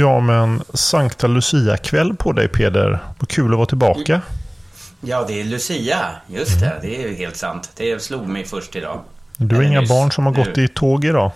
Ja, men Sankta Lucia-kväll på dig Peder. Vad kul att vara tillbaka. Ja, det är Lucia. Just det, det är helt sant. Det slog mig först idag. Du har inga nyss. barn som har gått Nu. i tåg idag?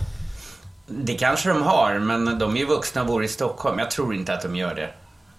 Det kanske de har, men de är ju vuxna och bor i Stockholm. Jag tror inte att de gör det.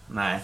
Nej.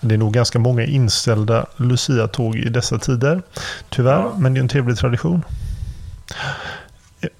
Det är nog ganska många inställda Lucia-tåg i dessa tider. Tyvärr, Ja. men det är en trevlig tradition.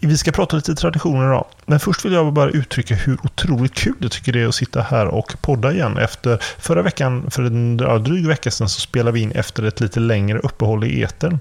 Vi ska prata lite traditioner idag. Men först vill jag bara uttrycka hur otroligt kul jag tycker det är att sitta här och podda igen. Efter förra veckan, för en ja, dryg vecka sedan, så spelade vi in efter ett lite längre uppehåll i etern.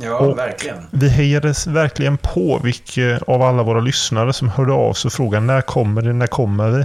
Ja, Och- verkligen. Vi hejades verkligen på vilka av alla våra lyssnare som hörde av sig och frågade när kommer det, när kommer vi?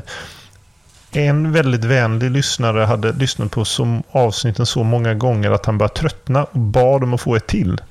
En väldigt vänlig lyssnare hade lyssnat på som avsnitten så många gånger att han började tröttna och bad om att få ett till.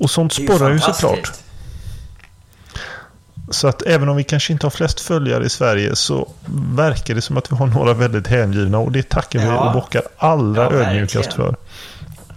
Och sånt sporrar ju såklart. Så att även om vi kanske inte har flest följare i Sverige så verkar det som att vi har några väldigt hängivna och det tackar vi Ja. och bockar allra Ja, ödmjukast för.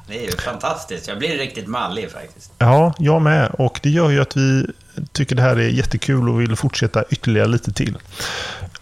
Det är ju fantastiskt. Jag blir riktigt mallig faktiskt. Ja, jag med. Och det gör ju att vi tycker det här är jättekul och vill fortsätta ytterligare lite till.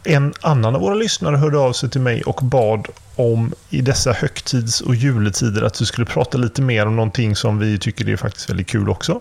En annan av våra lyssnare hörde av sig till mig och bad om i dessa högtids och juletider att vi skulle prata lite mer om någonting som vi tycker är faktiskt väldigt kul också.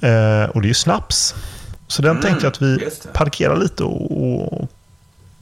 Eh, och det är ju snaps. Så den Mm, tänkte jag att vi parkerar lite och, och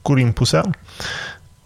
går in på sen.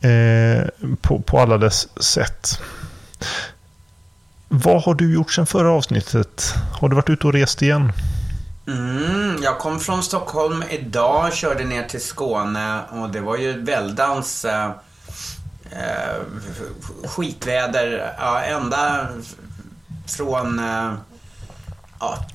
Eh, på, på alla dess sätt. Vad har du gjort sen förra avsnittet? Har du varit ute och rest igen? Mm, jag kom från Stockholm idag, körde ner till Skåne och det var ju väldans eh, skitväder. Ja, ända från eh, ja,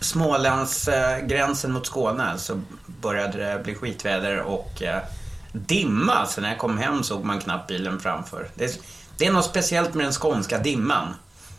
Smålands eh, gränsen mot Skåne så började det bli skitväder och eh, dimma. Så när jag kom hem såg man knappt bilen framför. Det är, det är något speciellt med den skånska dimman.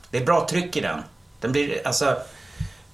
Det är bra tryck i den. Den blir, alltså,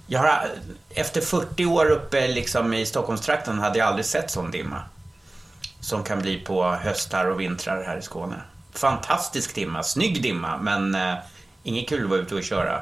jag har, efter 40 år uppe liksom i Stockholmstrakten hade jag aldrig sett sån dimma. Som kan bli på höstar och vintrar här i Skåne. Fantastisk dimma, snygg dimma, men eh, inget kul att vara ute och köra.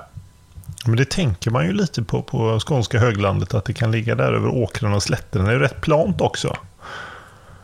Men det tänker man ju lite på på skånska höglandet att det kan ligga där över åkrarna och slätterna. Det är ju rätt plant också.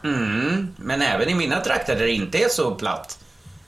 Mm, men även i mina trakter där det inte är så platt.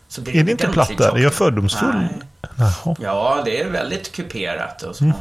Så blir Är det inte platt där? Är jag fördomsfull? Nej. Ja, det är väldigt kuperat och små,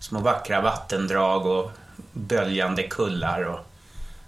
små vackra vattendrag och böljande kullar och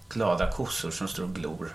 glada kossor som står och glor.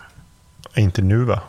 Inte nu va?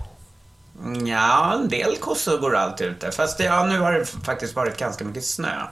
Ja, en del kossor går alltid ute. Fast det, ja, nu har det faktiskt varit ganska mycket snö.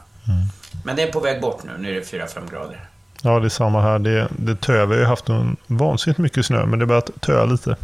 Men det är på väg bort nu. Nu är det 4-5 grader. Ja, det är samma här. Det, det töar. Vi har ju haft en vansinnigt mycket snö, men det har börjat töa lite.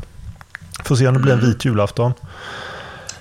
Får se om det blir en vit julafton.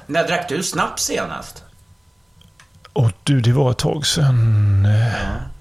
När drack du snaps senast? Åh du, det var ett tag sedan. Eh,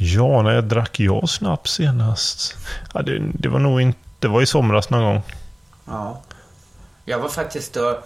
Ja, när jag drack jag snaps senast? Ja, det, det var nog inte... Det var i somras någon gång. Ja. Jag var faktiskt då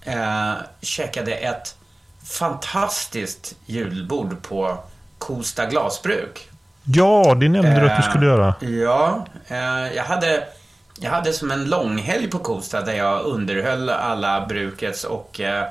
eh, käkade ett fantastiskt julbord på Kosta glasbruk. Ja, det nämnde du att du Eh, skulle göra. Ja, eh, jag hade, jag hade som en långhelg på Kosta där jag underhöll alla brukets och eh,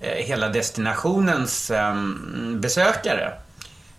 eh, hela destinationens eh, besökare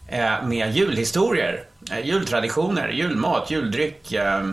eh, med julhistorier, jultraditioner, julmat, juldryck, eh,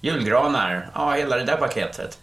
julgranar, ja hela det där paketet.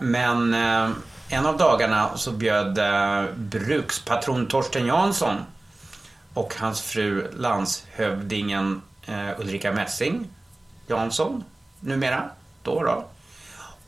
Men eh, en av dagarna så bjöd eh, brukspatron Torsten Jansson och hans fru landshövdingen eh, Ulrika Messing Jansson, numera, då då,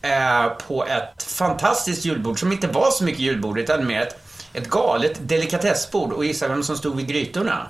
eh, på ett fantastiskt julbord som inte var så mycket julbord utan mer ett, ett galet delikatessbord. Och gissa vem som stod vid grytorna?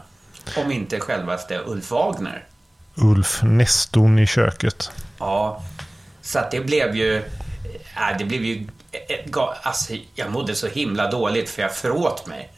Om inte självaste Ulf Wagner. Ulf Nestorn i köket. Ja, så att det blev ju... Äh, det blev ju... Eh, eh, alltså, jag mådde så himla dåligt för jag föråt mig.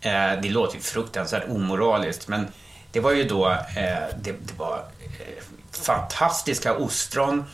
Eh, det låter ju fruktansvärt omoraliskt, men det var ju då... Eh, det, det var eh, fantastiska ostron.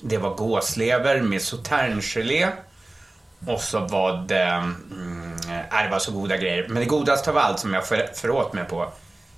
Det var gåslever med sauterngelé. Och så var det... Mm, äh, det var så goda grejer. Men det godaste av allt som jag för, föråt mig på,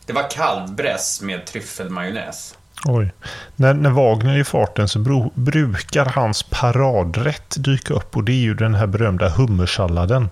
det var kalvbräss med tryffelmajonnäs. Oj. När, när Wagner är i farten så bro, brukar hans paradrätt dyka upp och det är ju den här berömda hummersalladen.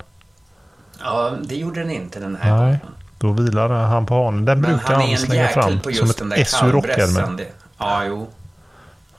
Ja, det gjorde den inte den här Nej, gången. då vilar han på hanen. Den Men brukar han han en slänga fram på som just den ett där S ur. Det- Ja, jo.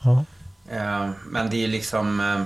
Ja. Eh, Men det är liksom... eh,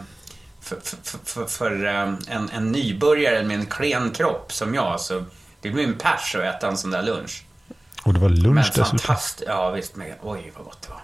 För, för, för, för eh, en, en nybörjare med en klen kropp som jag så det blir en pers att äta en sån där lunch. Och det var Men lunch dessutom. fantastiskt. Ja, visst. Men, oj, vad gott det var.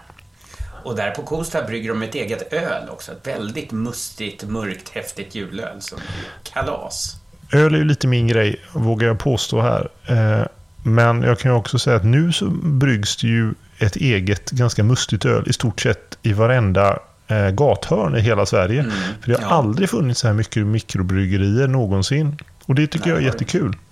Och där på Kosta brygger de ett eget öl också. Ett väldigt mustigt, mörkt, häftigt julöl som kalas. Öl är ju lite min grej, vågar jag påstå här. Eh, Men jag kan ju också säga att nu så bryggs det ju ett eget ganska mustigt öl i stort sett i varenda eh, gathörn i hela Sverige. För det har ja. aldrig funnits så här mycket mikrobryggerier någonsin. Och det tycker Nej, jag är jättekul.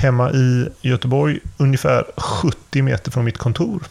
Hemma i Göteborg, ungefär 70 meter från mitt kontor,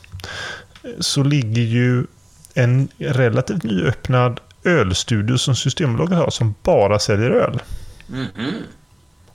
eh, så ligger ju en relativt nyöppnad ölstudio som Systembolaget har som bara säljer öl. Mhm.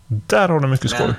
Där har de mycket skoj.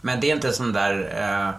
Men, det är inte sån där... Eh, eh,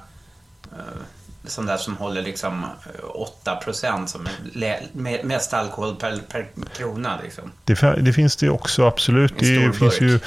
sån där som håller liksom eh, 8% som är lä- me- mest alkohol per, per krona liksom. Det, det finns det också absolut. Det finns ju, eh,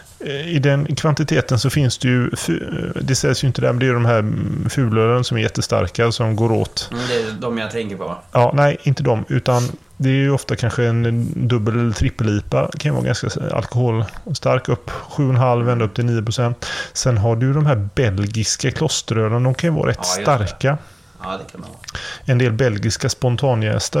I den kvantiteten så finns det ju, fu- det säljs ju inte där, men det är de här fulölen som är jättestarka som går åt. Mm, det är de jag tänker på. Ja, nej, inte de, utan det är ju ofta kanske en dubbel eller trippel-IPA. kan vara ganska alkoholstark, upp 7,5 ända upp till 9% Sen har du de här belgiska klosterölen, de kan ju vara rätt Ja, starka. Ja, det kan man vara. en del belgiska spontanjästa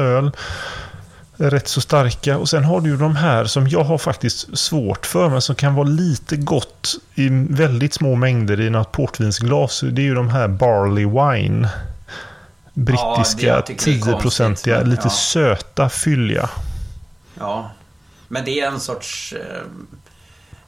öl. Rätt så starka. Och sen har du de här som jag har faktiskt svårt för, men som kan vara lite gott i väldigt små mängder i något portvinsglas. Det är ju de här Barley Wine. Brittiska konstigt, 10-procentiga, men lite ja. söta, fylliga. Ja. Men det är en sorts... Eh,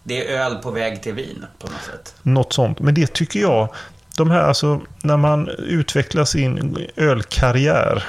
det är öl på väg till vin på något sätt. Något sånt. Men det tycker jag, de här, alltså, när man utvecklar sin ölkarriär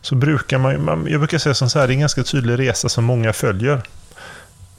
så brukar man, man jag brukar säga som så här, det är en ganska tydlig resa som många följer.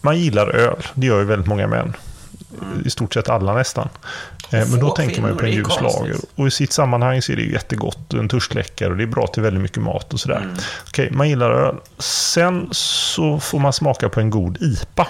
Man gillar öl, det gör ju väldigt många män. I stort sett alla nästan. Eh, Men då tänker man ju på en ljuslager. konstigt. Och i sitt sammanhang så är det ju jättegott, en törstläckare och det är bra till väldigt mycket mat och sådär. Mm. Okej, man gillar öl. Sen så får man smaka på en god IPA.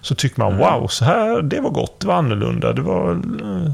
Så tycker man, Mm. wow, så här, det var gott, det var annorlunda, det var eh,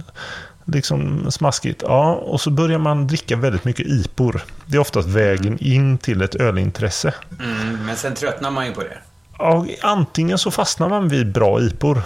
liksom smaskigt. Ja, och så börjar man dricka väldigt mycket IPOR. Det är oftast vägen in till ett ölintresse. Mm, men sen tröttnar man ju på det. Ja, antingen så fastnar man vid bra IPOR.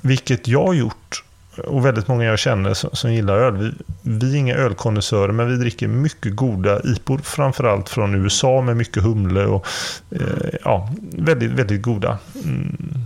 Vilket jag har gjort. Och väldigt många jag känner som, som gillar öl. Vi, vi är inga ölkonnässörer men vi dricker mycket goda IPOR. Framförallt från USA med mycket humle och eh, ja, väldigt, väldigt goda. Mm,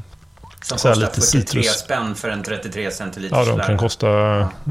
Som Så kostar lite 43 citrus. spänn för en 33 centiliter ja, de kan kosta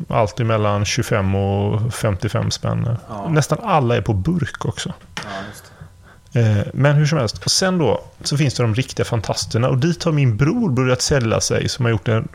allt mellan 25 och 55 spänn. Ja. Nästan alla är på burk också. Ja. Eh, Men hur som helst. Och sen då så finns det de riktiga fantasterna. Och dit har min bror börjat sälja sig som har gjort en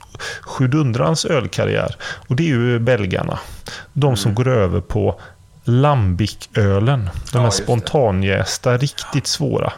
sjudundrans ölkarriär. Och det är ju belgarna. De som går över på Lambic-ölen. De Ja, här spontanjästa, riktigt svåra.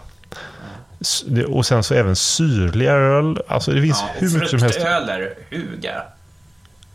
Det- Och sen så även syrliga öl. Alltså det finns Ja, hur mycket som helst. fruktöler, huga.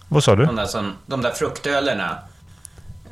Vad sa du? De där, som, de där fruktölerna.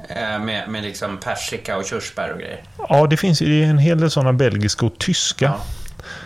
eh, Med, med liksom persika och körsbär och grejer. Ja, det finns ju en hel del sådana belgiska och tyska.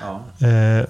Ja. Ja, Eh,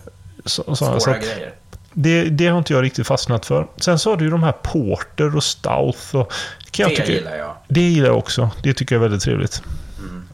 så, svåra så grejer. Det, det har inte jag riktigt fastnat för. Sen så har du ju de här porter och stout. Och, Det jag tycka, gillar jag. Det gillar jag också. Det tycker jag är väldigt trevligt. Mm.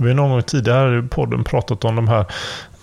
Vi har någon gång tidigare i podden pratat om de här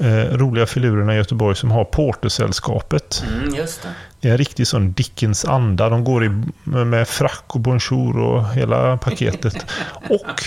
eh, roliga filurerna i Göteborg som har Portersällskapet. Mm, just det. Det är en riktig sån Dickens anda. De går i, med frack och bonjour och hela paketet. och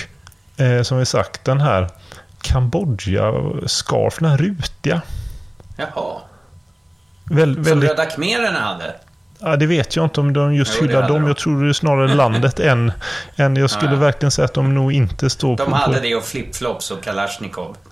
eh, som vi sagt, den här Kambodja-scarf, den här rutiga. Jaha. Väl, Som väldigt, Röda khmererna hade? Ja, det vet jag inte om de just Jo, hyllar hade dem. de. Jag tror det är snarare landet än, än jag skulle Ja, verkligen säga att de nog inte står De på... hade på det och flipflops och. Det var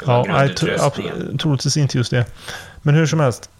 Ja, nej, tro- troligtvis inte just det. Men hur som helst.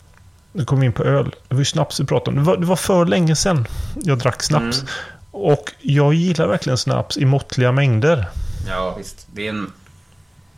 Nu kom vi in på öl. Det var ju snaps vi pratade om. Det var, det var för länge sedan jag drack snaps. Mm. Och jag gillar verkligen snaps i måttliga mängder. Ja, visst. Det är, en,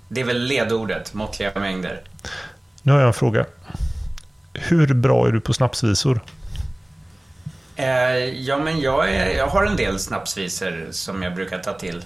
det är väl ledordet, måttliga mängder. Nu har jag en fråga. Hur bra är du på snapsvisor? Eh, ja, men jag, är, jag har en del snapsvisor som jag brukar ta till.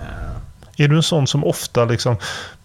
Eh, Är du en sån som ofta liksom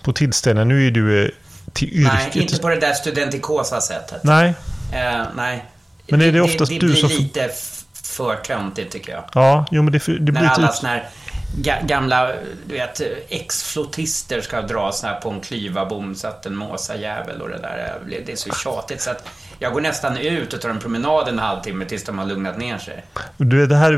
på tillställningar, nu är du eh, till yrket. nej, inte på det där studentikosa sättet. Nej, Eh, nej. Men är det oftast det, du blir som får- lite f- för töntigt, tycker jag. ja, jo men det, det blir När typ... alla såna här ga- gamla, du vet, ex-flottister ska dra såna här på en klyvabom så att en måsajävel och det där. Det är så tjatigt så att jag går nästan ut och tar en promenad en halvtimme tills de har lugnat ner sig. Du vet, det här är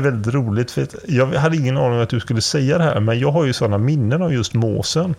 väldigt roligt. För jag hade ingen aning om att du skulle säga det här. Men jag har ju sådana minnen av just måsen.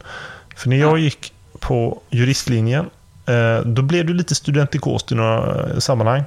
För när jag Ja. gick på juristlinjen. Eh, då blev du lite studentikost i några eh, sammanhang.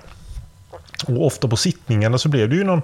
Och ofta på sittningarna så blev det ju någon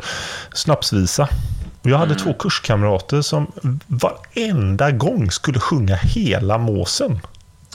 snapsvisa. Jag hade två kurskamrater som varenda gång skulle sjunga hela måsen.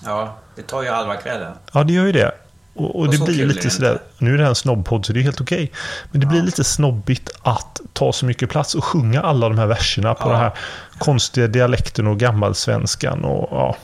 Ja, det tar ju halva kvällen. Ja, det gör ju det. Och, och, det blir ju lite sådär, nu är det här en snobbpodd så det är helt okej. Men det blir lite snobbigt att ta så mycket plats och sjunga alla de här verserna på Ja. den här konstiga dialekten och gammalsvenskan. Och, ja.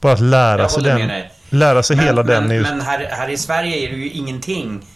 Bara att lära sig den. Lära sig hela men, den. är Men här, här i Sverige är det ju ingenting.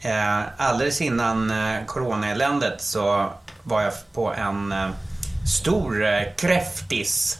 Eh, alldeles innan eh, coronaeländet så var jag på en eh, stor eh, kräftis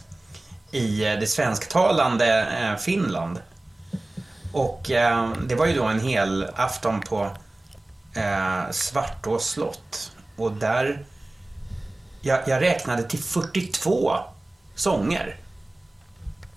i eh, det svensktalande eh, Finland. Och eh, det var ju då en hel afton på eh, Svartå slott. Och där... Jag, jag räknade till 42 sånger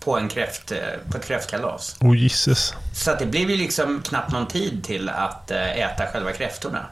på, en kräft, eh, på ett kräftkalas. Oh gisses. Så att det blev ju liksom knappt någon tid till att eh, äta själva kräftorna.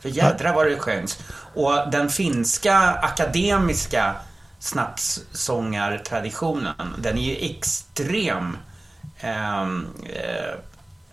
För jädra vad det sjöngs. Och den finska akademiska snapssångartraditionen, den är ju extrem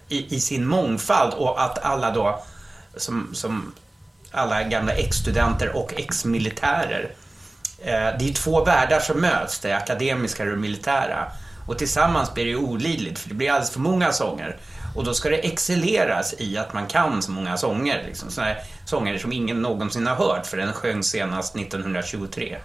i, i sin mångfald och att alla då som, som alla gamla ex-studenter och ex-militärer Eh, det är två världar som möts, det akademiska och det militära. Och tillsammans blir det olidligt, för det blir alldeles för många sånger. Och då ska det excelleras i att man kan så många sånger. Liksom. Såna sånger som ingen någonsin har hört, för den sjöngs senast 1923.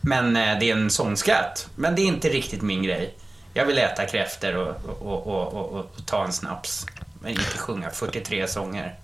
Men eh, det är en sångskatt. Men det är inte riktigt min grej. Jag vill äta kräftor och, och, och, och, ta en snaps. Men inte sjunga 43 sånger.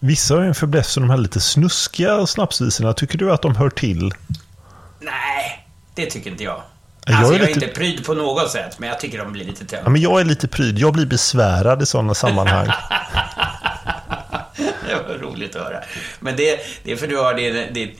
Vissa har ju en fäbless för de här lite snuskiga snapsvisorna. Tycker du att de hör till? Nej, det tycker inte jag. Jag Alltså, är jag är lite- inte pryd på något sätt, men jag tycker de blir lite Ja, töntiga. men jag är lite pryd. Jag blir besvärad i sådana sammanhang. Det var roligt att höra. Men det, det är för du har din, ditt,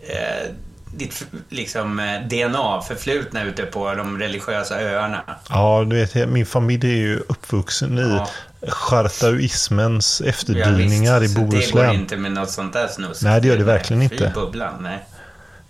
eh, ditt liksom, eh, DNA förflutna ute på de religiösa öarna. Ja, du vet, min familj är ju uppvuxen i Ja. Chartauismens Ja, efterdyningar visst, i så Det går Bohuslän. inte med något sånt där snus. Nej, det gör det verkligen inte. bubblan, nej.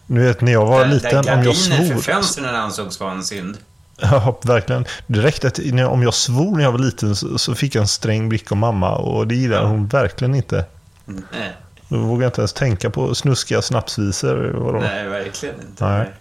Du vet, när jag var Där- liten, där om jag svor... för fönstren ansågs vara en synd. Ja, verkligen. Det räckte att om jag svor när jag var liten så, så fick jag en sträng blick av mamma och det gillade hon verkligen inte. Nej, Då vågade jag inte ens tänka på snuskiga snapsvisor. Vadå? nej verkligen inte. Nej.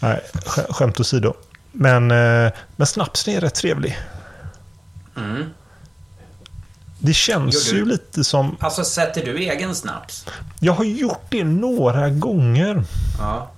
Nej, sk- skämt åsido. Men, eh, men snapsen är rätt trevlig. Mm. Det känns ju lite som... Alltså, sätter du egen snaps? Jag har gjort det några gånger. Ja.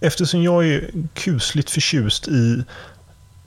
Eftersom jag är kusligt förtjust i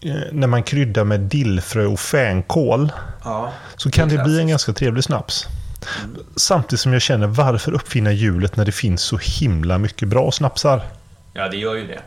eh, när man kryddar med dillfrö och fänkål. ja. Så kan Det det bli en ganska trevlig snaps. Samtidigt som jag känner varför uppfinna hjulet när det finns så himla mycket bra snapsar. Ja, det gör ju det.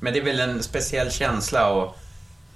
Men det är väl en speciell känsla att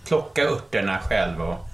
plocka örterna själv och,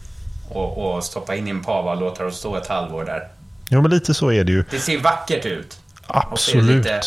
och, och stoppa in i en pava och låta dem stå ett halvår där. Jo, men lite så är det ju. Det ser vackert ut. Absolut. Lite,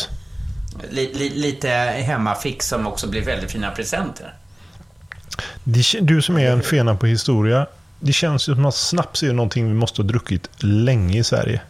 li, li, lite hemmafix som också blir väldigt fina presenter. Du som är en fena på historia. Det känns ju som att snaps är någonting vi måste ha druckit länge i Sverige.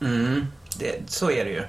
Mm, det, så är det ju.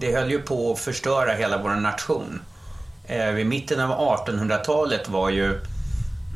Det höll ju på att förstöra hela vår nation. Eh, vid mitten av 1800-talet var ju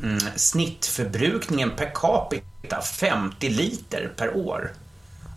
mm, snittförbrukningen per capita 50 liter per år.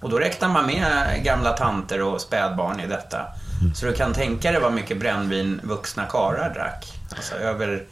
Och då räknar man med gamla tanter och spädbarn i detta. Mm. Så du kan tänka dig vad mycket brännvin vuxna karar drack. Alltså över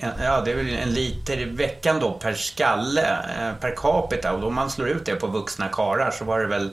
ja, det är väl en liter i veckan då per skalle, eh, per capita. Och då om man slår ut det på vuxna karar så var det väl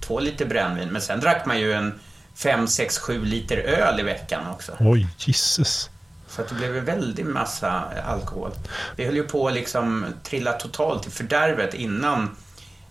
två liter brännvin. Men sen drack man ju en 5, 6, 7 liter öl i veckan också. Oj, Jesus. Så att det blev en väldig massa alkohol. Vi höll ju på att liksom trilla totalt i fördärvet innan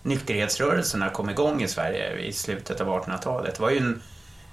nykterhetsrörelserna kom igång i Sverige i slutet av 1800-talet. Det var ju, en,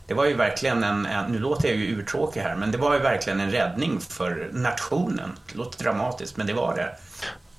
det var ju verkligen en, en, nu låter jag ju urtråkig här, men det var ju verkligen en räddning för nationen. Det låter dramatiskt, men det var det.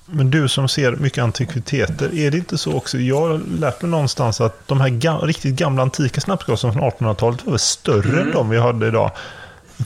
Men du som ser mycket antikviteter, är det inte så också? Jag har lärt mig någonstans att de här ga riktigt gamla antika snapsglasen från 1800-talet var väl större mm. än de vi hade idag.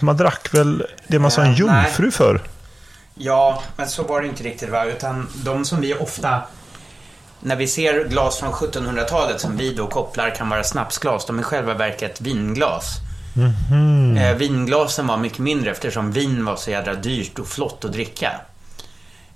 Man drack väl det man sa en jungfru för? Ja, men så var det inte riktigt va, utan de som vi ofta när vi ser glas från 1700-talet som vi då kopplar kan vara snapsglas, de är i själva verket vinglas. Mm -hmm. eh, vinglasen var mycket mindre eftersom vin var så jädra dyrt och flott att dricka.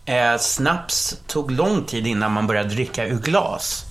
Eh, snaps tog lång tid innan man började dricka ur glas.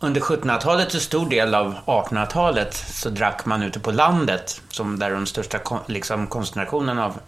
Under 1700-talet och stor del av 1800-talet så drack man ute på landet, som där den största liksom, koncentrationen av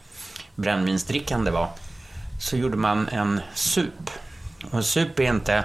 brännvinsdrickande var, så gjorde man en sup. Och en sup är inte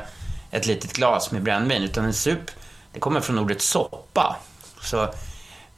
ett litet glas med brännvin, utan en sup, det kommer från ordet soppa. Så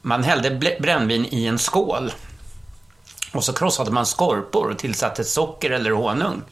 man hällde brännvin i en skål och så krossade man skorpor och tillsatte socker eller honung.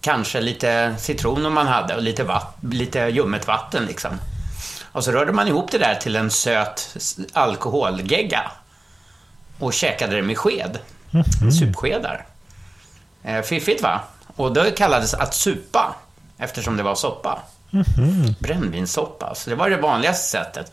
Kanske lite citron om man hade och lite, vatt, lite ljummet vatten liksom. Och så rörde man ihop det där till en söt alkoholgegga. Och käkade det med sked. Mm. Supskedar. Eh, fiffigt va? Och det kallades att supa. Eftersom det var soppa. Mm. Brännvinssoppa. Så det var det vanligaste sättet.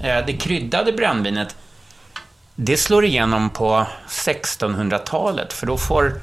Eh, det kryddade brännvinet det slår igenom på 1600-talet, för då, får,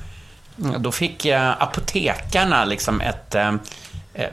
då fick apotekarna liksom ett eh,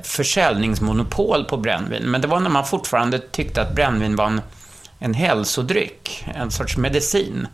försäljningsmonopol på brännvin. Men det var när man fortfarande tyckte att brännvin var en, en hälsodryck, en sorts medicin.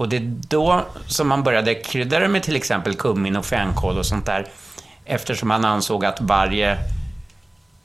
Och det är då som man började krydda det med till exempel kummin och fänkål och sånt där. Eftersom man ansåg att varje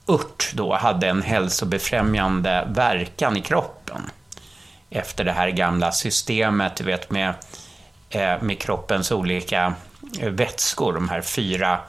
ört då hade en hälsobefrämjande verkan i kroppen efter det här gamla systemet, du vet med, eh, med kroppens olika eh, vätskor, de här fyra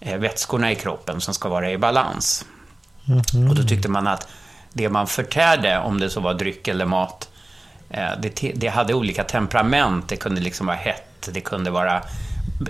eh, vätskorna i kroppen som ska vara i balans. Mm -hmm. Och då tyckte man att det man förtärde, om det så var dryck eller mat, Eh, det, det, hade olika temperament. Det kunde liksom vara hett, det kunde vara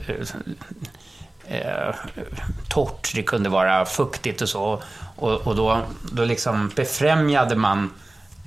eh, eh, torrt, det kunde vara fuktigt och så. Och, och då, då liksom befrämjade man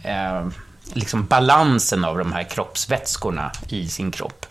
eh, liksom balansen av de här kroppsvätskorna i sin kropp.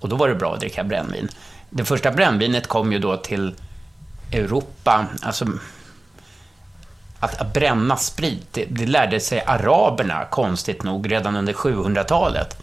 Och då var det bra att dricka brännvin. Det första brännvinet kom ju då till Europa, alltså att, att bränna sprit, det, det, lärde sig araberna konstigt nog redan under 700-talet.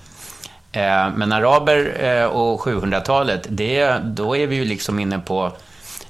Eh, men araber eh, och 700-talet, då är vi ju liksom inne på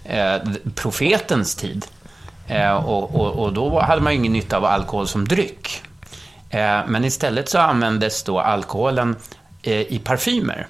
eh, profetens tid. Eh, och, och, och, då hade man ju ingen nytta av alkohol som dryck. Eh, men istället så användes då alkoholen eh, i parfymer.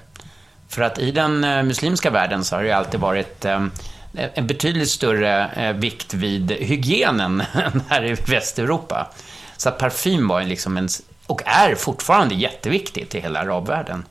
För att i den eh, muslimska världen så har det alltid varit eh, Eh, en betydligt större eh, vikt vid hygienen än här i Västeuropa. Så att parfym var liksom en, och är fortfarande jätteviktigt i hela arabvärlden.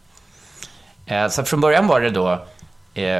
Eh, så från början var det då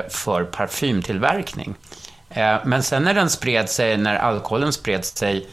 för parfymtillverkning. Men sen när den spred sig, när alkoholen spred sig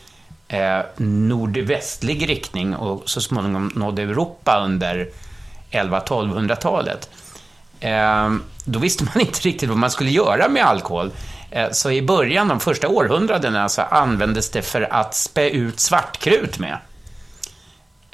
nordvästlig riktning och så småningom nådde Europa under 11-1200-talet. Ehm, då visste man inte riktigt vad man skulle göra med alkohol. Eh, så i början, de första århundradena, så användes det för att spä ut svartkrut med.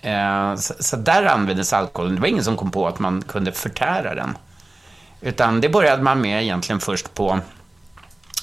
Ehm, så, där användes alkoholen. Det var ingen som kom på att man kunde förtära den. Utan det började man med egentligen först på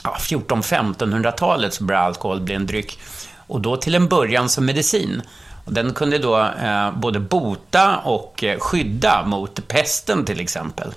ja, 14-1500-talet så började alkohol bli en dryck. Och då till en början som medicin. Och den kunde då eh, både bota och eh, skydda mot pesten till exempel.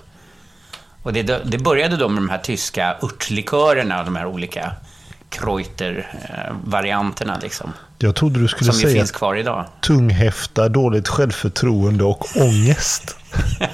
Och det, det började då med de här tyska örtlikörerna, de här olika Kreuter-varianterna liksom. Jag trodde du skulle Som säga finns kvar idag. tunghäfta, dåligt självförtroende och ångest.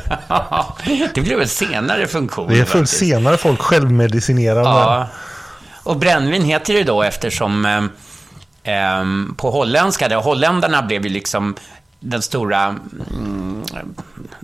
det blev en senare funktion. Det är faktiskt. senare folk självmedicinerar. med. Ja. Och brännvin heter det då eftersom eh, eh, på holländska, där holländarna blev ju liksom den stora... Mm,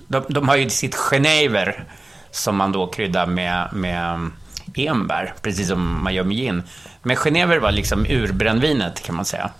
de, de har ju sitt genever som man då kryddar med, med enbär, precis som man gör med gin. Men genever var liksom urbrännvinet kan man säga.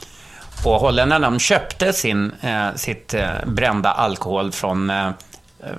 Och holländarna de köpte sin, eh, sitt eh, brända alkohol från eh,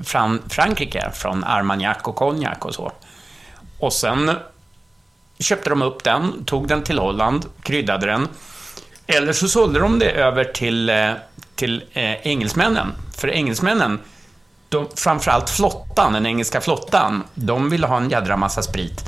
Fran Frankrike, från Armagnac och konjak och så. Och sen köpte de upp den, tog den till Holland, kryddade den. Eller så sålde de det över till, eh, till eh, engelsmännen. För engelsmännen, de, framförallt flottan, den engelska flottan, de ville ha en jädra massa sprit.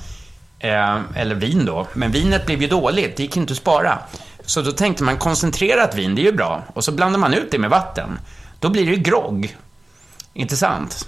Eh, eller vin då. Men vinet blev ju dåligt, det gick inte att spara. Så då tänkte man koncentrerat vin, det är ju bra. Och så blandar man ut det med vatten. Då blir det ju grogg. Inte sant?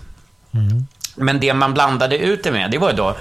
Men det man blandade ut det med, det var ju då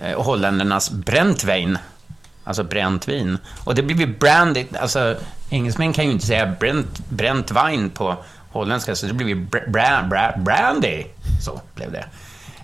eh, holländarnas bräntwein. Alltså bränt vin. Och det blev ju brandy, alltså engelsmän kan ju inte säga bränt, bränt vin på holländska, så det blev ju brand, brandy. Så blev det.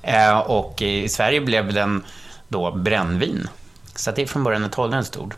Eh, och i Sverige blev den då brännvin. Så det är från början ett holländskt ord.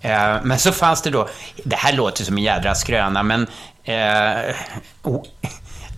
Eh, men så fanns det då, det här låter som en jädra skröna, men eh, oh,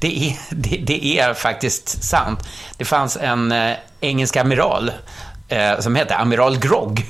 det, är, det, det är faktiskt sant. Det fanns en eh, engelsk amiral eh, som hette Amiral Grogg.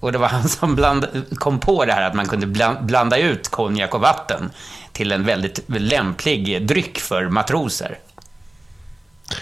Och det var han som bland, kom på det här att man kunde blanda ut konjak och vatten till en väldigt lämplig dryck för matroser.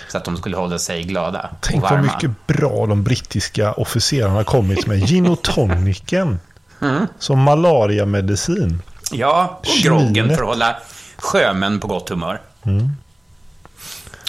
Så att de skulle hålla sig glada Tänk och vad varma. mycket bra de brittiska officerarna har kommit med. Gin och tonicen. Mm. Som malariamedicin. Ja, och groggen för att hålla sjömän på gott humör.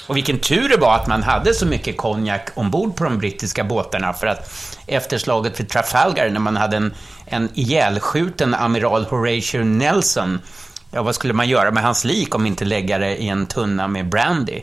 Och vilken tur det var att man hade så mycket konjak ombord på de brittiska båtarna för att efter slaget vid Trafalgar när man hade en, en ihjälskjuten amiral Horatio Nelson, ja vad skulle man göra med hans lik om inte lägga det i en tunna med brandy?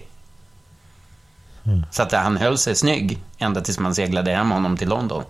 Så att han höll sig snygg ända tills man seglade hem honom till London.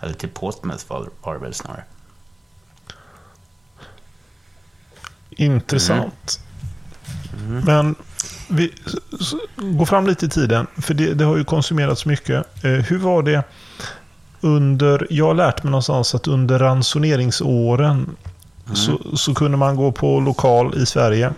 Eller till Portsmouth var det väl snarare. Intressant. Men vi s- s- går fram lite i tiden, för det, det har ju konsumerats mycket. Eh, hur var det under, jag har lärt mig någonstans att under ransoneringsåren så, så kunde man gå på lokal i Sverige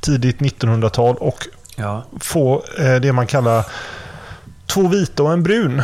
tidigt 1900-tal och Ja. få eh, det man kallar två vita och en brun.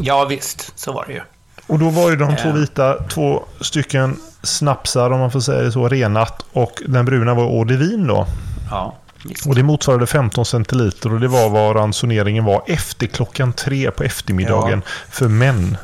Ja, visst. Så var det ju. Och då var ju de två Ja. vita två stycken snapsar, om man får säga det så, renat. Och den bruna var eau de vin då. Ja, visst. Och det motsvarade 15 centiliter och det var vad ransoneringen var efter klockan tre på eftermiddagen för män.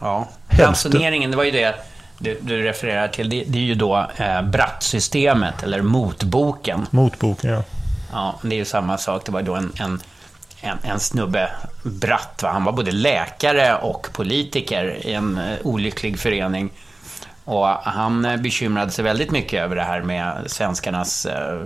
Ja. Hälften. Ransoneringen, det var ju det du, du refererar till. Det, det är ju då eh, brattsystemet, eller motboken. Motboken, ja. Ja, det är ju samma sak. Det var då en, en, en, en snubbe, Bratt, va? han var både läkare och politiker i en eh, olycklig förening. Och han eh, bekymrade sig väldigt mycket över det här med svenskarnas eh,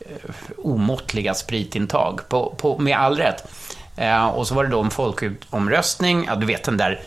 eh, omåttliga spritintag, på, på, med all rätt. Eh, och så var det då en folkomröstning, ja, du vet den där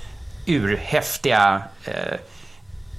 urhäftiga eh,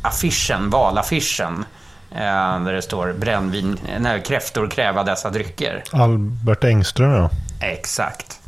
affischen, valaffischen, eh, där det står brännvin, nej, kräftor kräva dessa drycker. Albert Engström, ja. Exakt.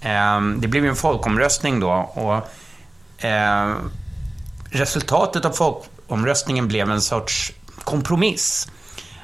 Ehm, Det blev ju en folkomröstning då och ehm, resultatet av folkomröstningen blev en sorts kompromiss.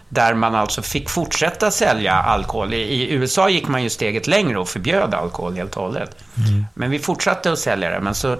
Där man alltså fick fortsätta sälja alkohol. I- USA gick man ju steget längre och förbjöd alkohol helt och hållet. Men vi fortsatte att sälja det. Men så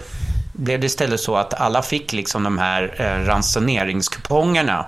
blev det istället så att alla fick liksom de här eh, ransoneringskupongerna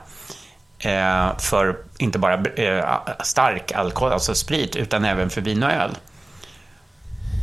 eh, för inte bara eh, stark alkohol, alltså sprit, utan även för vin och öl.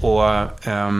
Och eh,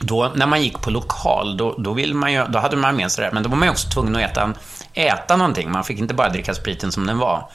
då när man gick på lokal, då, då, vill man ju, då hade man med sig det, men då var man ju också tvungen att äta, äta någonting. Man fick inte bara dricka spriten som den var.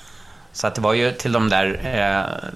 Så att det var ju till de där, eh,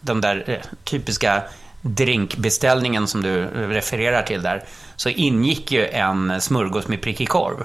de där eh, typiska drinkbeställningen som du refererar till där, så ingick ju en smörgås med prickig korv.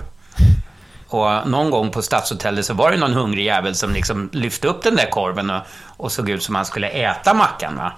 Och någon gång på Stadshotellet så var det någon hungrig jävel som liksom lyfte upp den där korven och, och såg ut som han skulle äta mackan. Va?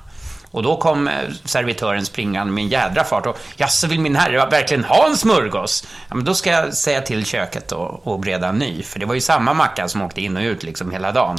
Och då kom eh, servitören springande med en jädra fart och jaså, vill min herre verkligen ha en smörgås? Ja, men då ska jag säga till köket och, och breda en ny, för det var ju samma macka som åkte in och ut liksom hela dagen.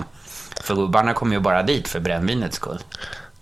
För gubbarna kom ju bara dit för brännvinets skull.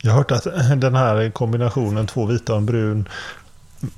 Jag har hört att den här kombinationen två vita och en brun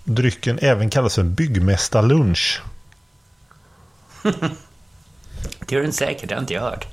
drycken även kallas för byggmästarlunch. det gör den säkert, det har inte jag hört.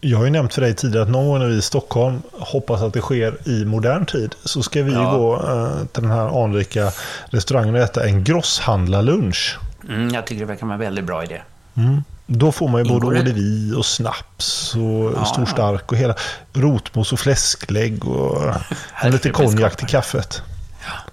Jag har ju nämnt för dig tidigare att någon gång när vi i Stockholm hoppas att det sker i modern tid så ska vi ja. gå uh, till den här anrika restaurangen och äta en grosshandlarlunch. Mm, jag tycker det verkar vara en väldigt bra idé. Mm. Då får man ju både eau och snaps och ja, stor stark och hela rotmos och fläsklägg och lite konjak till kaffet.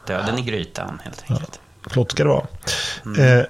Döden i grytan helt enkelt. Ja, flott ska det vara. Mm. Eh,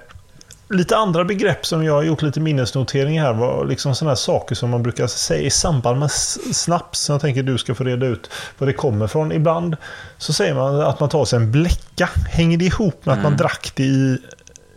lite andra begrepp som jag har gjort lite minnesnotering här var liksom sådana saker som man brukar säga i samband med snaps. Jag tänker du ska få reda ut var det kommer ifrån. Ibland så säger man att man tar sig en bläcka. Hänger det ihop med mm. att man mm. drack det i,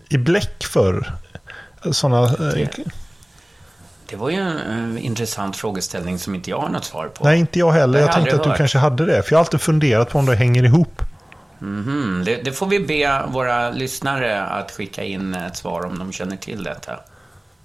i bläck förr? Sådana... Eh, det, det var ju en uh, intressant frågeställning som inte jag har något svar på. Nej, inte jag heller. Jag, jag tänkte att du kanske hade det. För jag har alltid funderat på om det hänger ihop. Mm -hmm. det, det, får vi be våra lyssnare att skicka in ett svar om de känner till detta.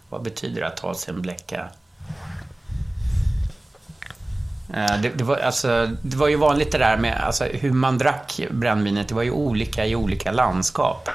Vad betyder det att ta sig en bläcka? Eh, det, det, var, alltså, det var ju vanligt det där med alltså, hur man drack brännvinet. Det var ju olika i olika landskap.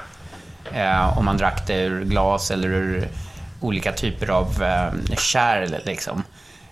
Eh, om man drack det ur glas eller ur olika typer av eh, kärl. Liksom.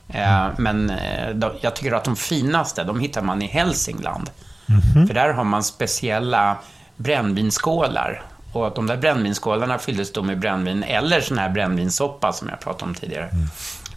Eh, men eh, de, jag tycker att de finaste, de hittar man i Hälsingland. Mm -hmm. För där har man speciella brännvinskålar. Och de där brännvinskålarna fylldes då med brännvin eller sån här brännvinssoppa som jag pratade om tidigare. Mm.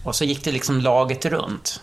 Och så gick det liksom laget runt.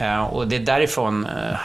Uh, och det är därifrån uh,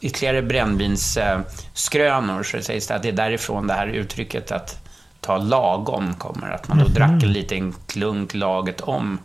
ytterligare brännvinsskrönor, så det sägs att det är därifrån det här uttrycket att ta lagom kommer. Att man då mm drack en liten klunk laget om.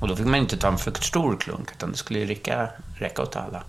Och då fick man inte ta en för stor klunk, utan det skulle ju räcka, räcka åt alla.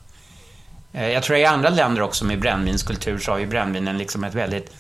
Eh, jag tror att i andra länder också med brännvinskultur så har ju brännvinen liksom ett väldigt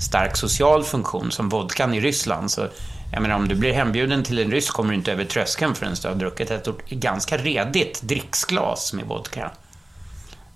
stark social funktion, som vodkan i Ryssland. Så, jag menar, om du blir hembjuden till en ryss kommer du inte över tröskeln förrän du har druckit ett ganska redigt dricksglas med vodka.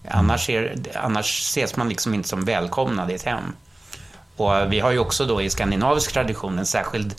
Annars, är, annars ses man liksom inte som välkomnad i ett hem. Och vi har ju också då i skandinavisk tradition en särskild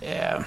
eh,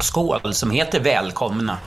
skål som heter välkomna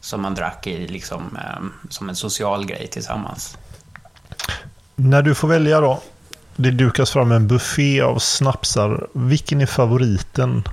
som man drack i liksom, eh, som en social grej tillsammans. När du får välja då. Det dukas fram en buffé av snapsar. Vilken är favoriten?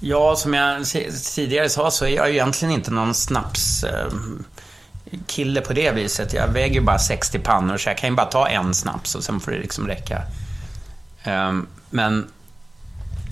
Ja, som jag tidigare sa så är jag egentligen inte någon snaps eh, kille på det viset. Jag väger bara 60 pannor så jag kan ju bara ta en snaps och sen får det liksom räcka. Um, men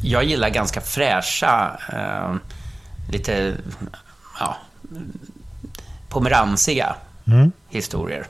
jag gillar ganska fräscha lite ja, pomeransiga mm. historier.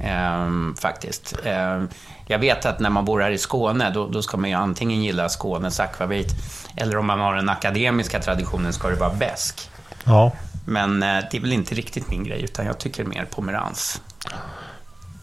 Ehm, faktiskt. Ehm, jag vet att när man bor här i Skåne, då, då, ska man ju antingen gilla Skånes akvavit, eller om man har den akademiska traditionen ska det vara bäsk. Ja. Men eh, det är väl inte riktigt min grej, utan jag tycker mer pomerans.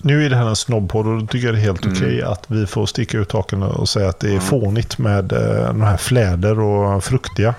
Nu är det här en snobbpodd och då tycker jag det är helt mm. okej att vi får sticka ut taken och säga att det är mm. fånigt med eh, de här fläder och fruktiga.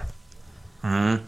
Mm.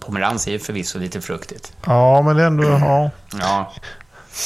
Pomerans är ju förvisso lite fruktigt. Ja, men det är ändå... Ja. ja.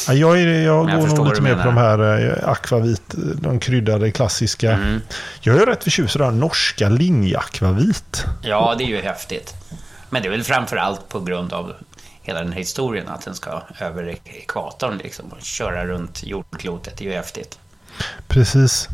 Ja, jag, är, jag, jag går nog lite mer på de här eh, akvavit, de kryddade klassiska. Mm. Jag är rätt förtjust i den norska linjeakvavit. Ja, det är ju häftigt. Men det är väl framför allt på grund av hela den här historien, att den ska över ekvatorn liksom, och köra runt jordklotet. Det är ju häftigt. Precis.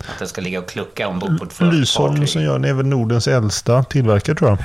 Att den ska ligga och klucka ombord på ett fartyg. Lysholm som gör den är väl Nordens äldsta tillverkare tror jag.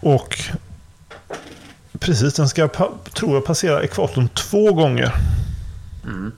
Och precis, den ska, tror jag, passera ekvatorn två gånger. Mm.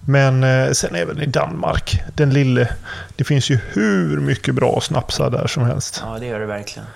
Men eh, sen även i Danmark, den lille. Det finns ju hur mycket bra snapsar där som helst. Ja, det gör det verkligen.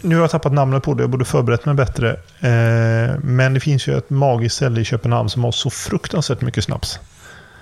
Nu har jag tappat namnet på det, jag borde förberett mig bättre. Eh, men det finns ju ett magiskt ställe i Köpenhamn som har så fruktansvärt mycket snaps.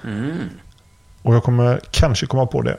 Mm. Och jag kommer kanske komma på det.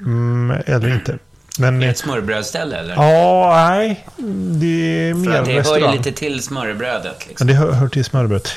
Mm, eller inte. Men, är ett smörbrödställe eller? Ja, nej. Det är mer För det restaurang. hör ju lite till smörbrödet. Liksom. Ja, det hör, hör till smörbrödet.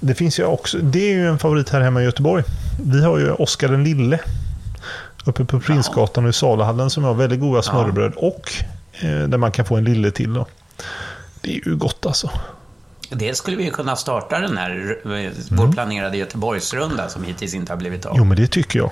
Det finns ju också, det är ju en favorit här hemma i Göteborg. Vi har ju Oskar den lille. Uppe på Prinsgatan och i Salahallen som har väldigt goda smörbröd. Ja. Och eh, där man kan få en lille till då. Det är ju gott alltså. Det skulle vi ju kunna starta den här, eh, vår planerade Göteborgsrunda som hittills inte har blivit av. Jo, men det tycker jag.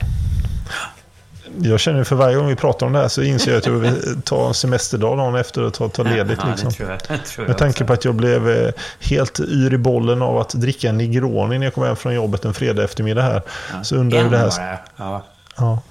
Jag känner för varje gång vi pratar om det här så inser jag att jag vill ta en semesterdag dagen efter och ta, ta ledigt. Ja, liksom. tror jag. Tror jag Med tanke på att jag blev eh, helt yr i bollen av att dricka en Negroni när jag kom hem från jobbet en fredag eftermärmiddag här. Så undrar hur det här... bara. Ja. Ja.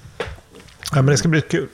ja, men det ska bli kul.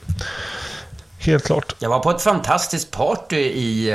Helt klart. Jag var på ett fantastiskt party i,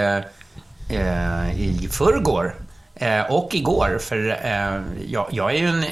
eh, i förrgår. Eh, och igår, för eh, jag, jag är ju en,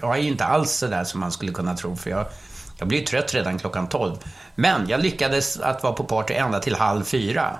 jag är ju inte alls så där som man skulle kunna tro, för jag, jag blir ju trött redan klockan 12. Men jag lyckades att vara på party ända till halv fyra.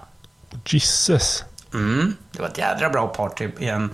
Jesus. Mm, det var ett jädra bra party i en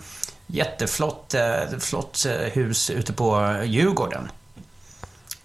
jätteflott eh, flott eh, hus ute på Djurgården.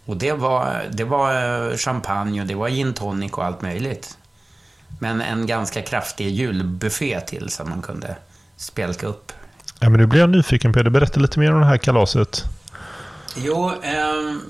Och det var, det var eh, champagne och det var gin tonic och allt möjligt. Men en ganska kraftig julbuffé till som man kunde spjälka upp. Ja, men nu blir jag nyfiken Peder. Berätta lite mer om det här kalaset. Jo, ehm,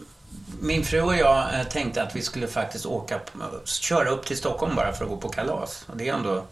min fru och jag eh, tänkte att vi skulle faktiskt åka, köra upp till Stockholm bara för att gå på kalas. Och det är ändå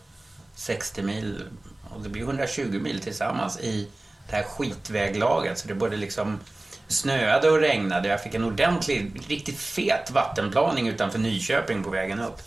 60 mil och det blir 120 mil tillsammans i det här skitväglaget. Så det både liksom snöade och regnade. Jag fick en ordentlig, riktigt fet vattenplaning utanför Nyköping på vägen upp.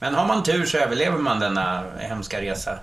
Men har man tur så överlever man denna hemska resa.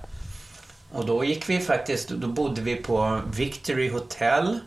Och då gick vi faktiskt, då bodde vi på Victory Hotel.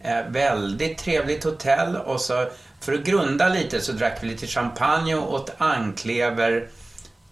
Eh, väldigt trevligt hotell och så för att grunda lite så drack vi lite champagne och åt anklever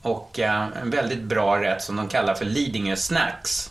och eh, en väldigt bra rätt som de kallar för Lidingö Snacks.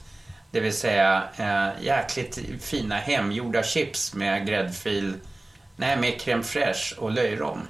Det vill säga eh, jäkligt fina hemgjorda chips med gräddfil, nej med crème fraîche och löjrom.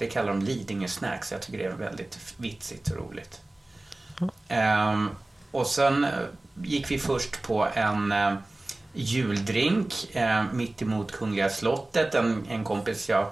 Det kallar de Lidingö Snacks. Jag tycker det är väldigt vitsigt och roligt. Ehm, och sen eh, gick vi först på en eh, juldrink eh, mitt emot Kungliga slottet. En, en kompis jag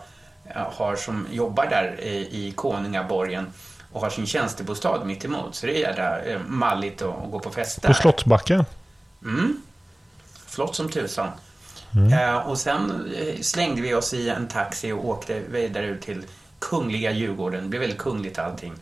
har som jobbar där i, i Konungaborgen och har sin tjänstebostad mitt emot. Så det är jädra eh, malligt att, gå på fest där. På Slottsbacken. Mm. Flott som tusan. Eh, och sen slängde vi oss i en taxi och åkte vidare ut till Kungliga Djurgården. Det blev väldigt kungligt allting.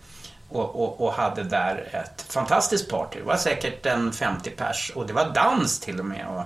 Och, och, och hade där ett fantastiskt party. Det var säkert en 50 pers och det var dans till och med. Och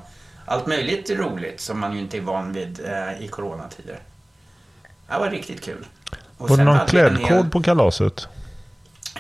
allt möjligt roligt som man ju inte är van vid eh, i coronatider. Det var riktigt kul. Och Var det någon klädkod hel- på kalaset?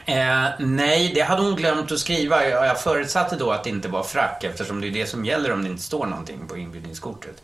Eh, nej, det hade hon glömt att skriva. Jag, jag förutsatte då att det inte var frack eftersom det är det som gäller om det inte står någonting på inbjudningskortet.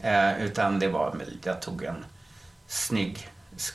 Eh, utan det var, jag tog en snygg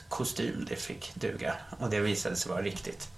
kostym, det fick duga. Och det visade sig vara riktigt.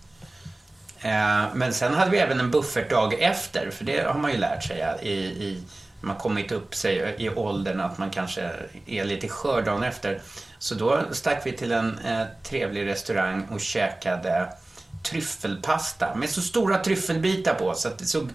Eh, men sen hade vi även en buffertdag efter, för det har man ju lärt sig i, i när man kommit upp sig i åldern att man kanske är lite skör dagen efter. Så då stack vi till en eh, trevlig restaurang och käkade tryffelpasta med så stora tryffelbitar på så att det såg...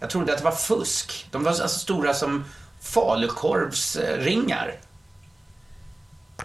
Jag trodde att det var fusk. De var alltså stora som falukorvsringar.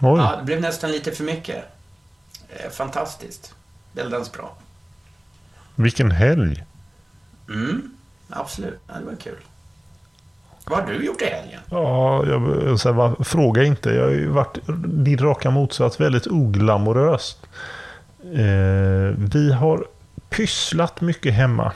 Oj. Ja, det blev nästan lite för mycket. Eh, fantastiskt. Väldans bra. Vilken helg. Mm, absolut. Ja, det var kul. Vad har du gjort i helgen? Ja, jag, så här, fråga inte. Jag har ju varit din raka motsats, väldigt oglamoröst. Eh, vi har pysslat mycket hemma.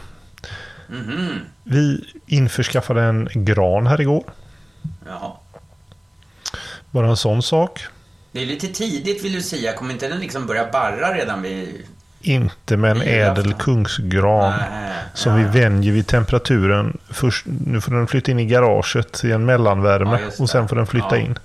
Mhm. Vi införskaffade en gran här igår. Jaha. Bara en sån sak. Det är lite tidigt vill du säga. Kommer inte den liksom börja barra redan vid... Inte med en ädel kungsgran. Nej, Som ja, vi vänjer vid temperaturen. Först, nu får den flytta in i garaget i en mellanvärme. Ja, och sen får den flytta Ja. in.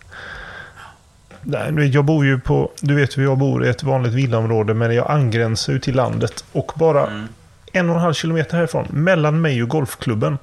Nej, jag bor ju på, du vet hur jag bor i ett vanligt villaområde men jag angränsar ju till landet. Och bara Mm. en och en halv kilometer härifrån, mellan mig och golfklubben,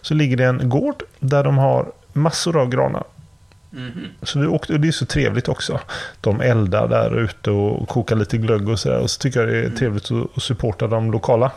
så ligger det en gård där de har massor av granar. Mhm. Så vi åkte, och det är så trevligt också. De eldar där ute och kokar lite glögg och sådär. Och så tycker jag det är trevligt att, supporta de lokala.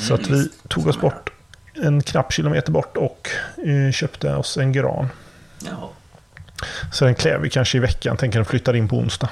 Så att vi tog oss bort en knapp kilometer bort och eh, köpte oss en gran. Jaha. Så den klär vi kanske i veckan. Tänker den flyttar in på onsdag.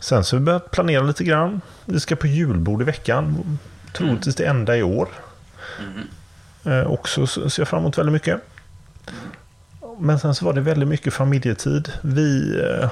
Sen så vi börjat planera lite grann. Vi ska på julbord i veckan. Troligtvis det enda i år. Eh, också så ser jag fram emot väldigt mycket. Men sen så var det väldigt mycket familjetid. Vi... Eh,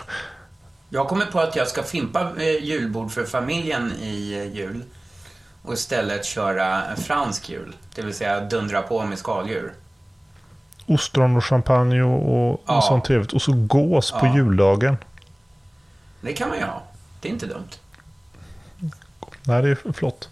Jag kommer på att jag ska fimpa eh, julbord för familjen i eh, jul. och istället köra en fransk jul. Det vill säga dundra på med skaldjur. Ostron och champagne och, och Ja. sånt trevligt. Och så gås på Ja. juldagen. Det kan man ju ha. Det är inte dumt. Nej, det är flott.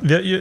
Vi har ju,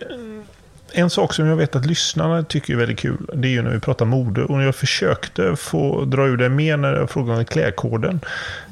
en sak som jag vet att lyssnarna tycker är väldigt kul, det är ju när vi pratar mode. Och jag försökte få dra ur det mer när jag frågade om klädkoden.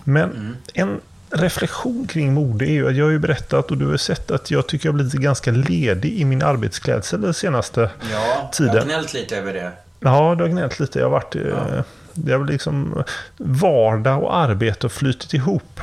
Men en reflektion kring mode är ju att jag har ju berättat och du har sett att jag tycker jag blivit ganska ledig i min arbetsklädsel den senaste Ja, jag har tiden. gnällt lite över det. Ja, det har gnällt lite. Jag har varit... eh, Det har liksom vardag och arbete har flutit ihop.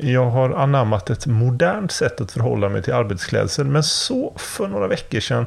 Jag har anammat ett modernt sätt att förhålla mig till arbetsklädsel. Men så för några veckor sedan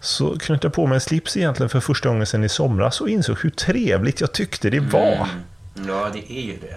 så knöt jag på mig en slips egentligen för första gången sedan i somras och insåg hur trevligt jag tyckte det var. Ja, det är ju det.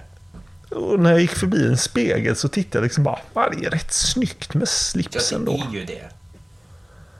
Och när jag gick förbi en spegel så tittade jag liksom bara, "Va, det är rätt snyggt med Ja, slipsen det då. är ju det.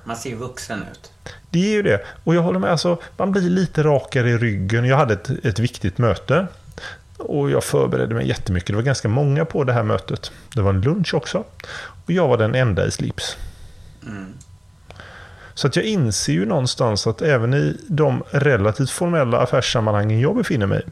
Man ser ju vuxen ut. Det är ju det. Och jag håller med. Alltså, man blir lite rakare i ryggen. Jag hade ett, ett viktigt möte. Och jag förberedde mig jättemycket. Det var ganska många på det här mötet. Det var en lunch också. Och jag var den enda i slips. Så att jag inser ju någonstans att även i de relativt formella affärssammanhangen jag befinner mig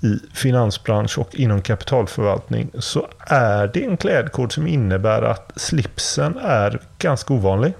i finansbransch och inom kapitalförvaltning så är det en klädkod som innebär att slipsen är ganska ovanlig.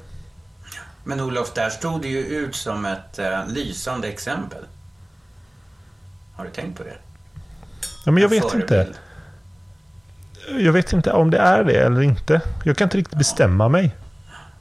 Men Olof, där stod det ju ut som ett eh, lysande exempel. Har du tänkt på det? Ja, men jag vet inte. Jag vet inte om det är det eller inte. Jag kan inte riktigt bestämma mig.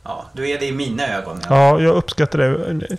Ja, du är det i mina ögon. Ja. Ja, jag uppskattar det.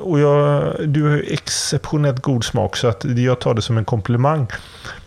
Och jag, du har ju exceptionellt god smak så att jag tar det som en komplimang.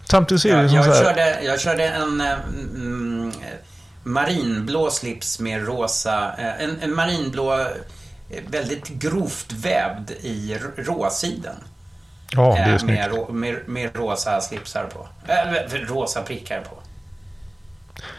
Samtidigt så är det Jag, som jag, så här, körde, jag körde en eh, mm, marinblå slips med rosa... eh, En, en marinblå, eh, väldigt grovt vävd i r- råsidan. Ja, det är Eh, snyggt. med, med, med rosa slipsar på. Äh, rosa prickar på.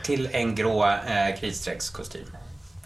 Till en grå eh, kritstreckskostym.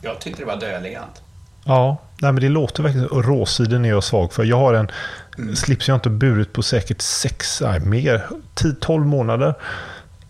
Jag tyckte det var döelegant. Ja, nej, men det låter verkligen och Råsiden är jag svag för. Jag har en Mm. slips jag inte burit på säkert sex, nej, mer, 10-12 månader.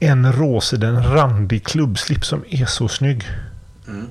En råsiden randig klubbslips som är så snygg. Mm.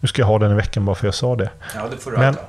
Nu ska jag ha den i veckan bara för jag sa det. Ja, det får du Men- men...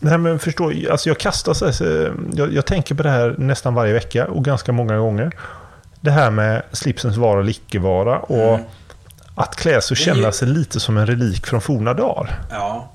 Nej men förstå, alltså jag kastar så jag, jag tänker på det här nästan varje vecka och ganska många gånger. Det här med slipsens vara eller icke-vara och Mm. att klä sig och är ju- känna sig lite som en relik från forna dagar. Ja.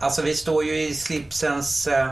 Alltså vi står ju i slipsens eh,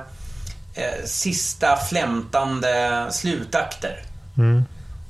eh, sista flämtande slutakter. Mm.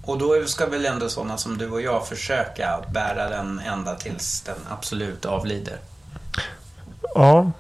Och då ska väl ändå sådana som du och jag försöka bära den ända tills den absolut avlider. Ja,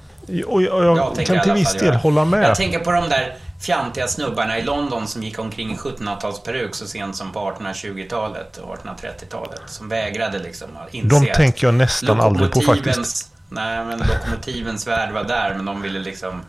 och jag, jag Jag tänker kan till viss del göra. hålla med. Jag tänker på de där fjantiga snubbarna i London som gick omkring i 1700-talsperuk så sent som på 1820-talet och 1830-talet. Som vägrade liksom att inse De tänker jag nästan aldrig på faktiskt. Nej, men lokomotivens värld var där, men de ville liksom...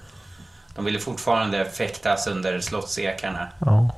De ville fortfarande fäktas under slottsekarna Ja.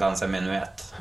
dansa menuett.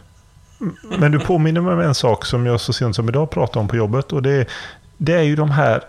Men du påminner mig om en sak som jag så sent som idag pratade om på jobbet. Och det, det är ju de här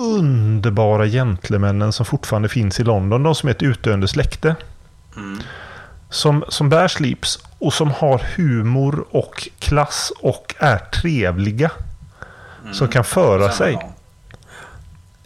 underbara gentlemännen som fortfarande finns i London. De som är ett utdöende släkte. Mm. Som, som bär slips och som har humor och klass och är trevliga. Som kan föra Mm. Sig.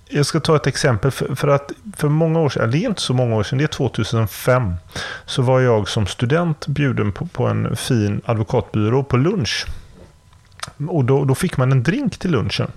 Jag ska ta ett exempel. För, för att för många år sedan, det är inte så många år sedan, det är 2005. Så var jag som student bjuden på, på en fin advokatbyrå på lunch. Och då, då fick man en drink till lunchen.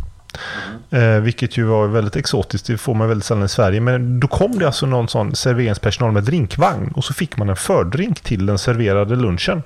Eh, vilket ju var väldigt exotiskt, det får man väldigt sällan i Sverige. Men då kom det alltså någon sån serveringspersonal med drinkvagn. Och så fick man en fördrink till den serverade lunchen.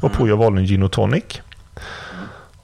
Varpå jag valde en gin och tonic.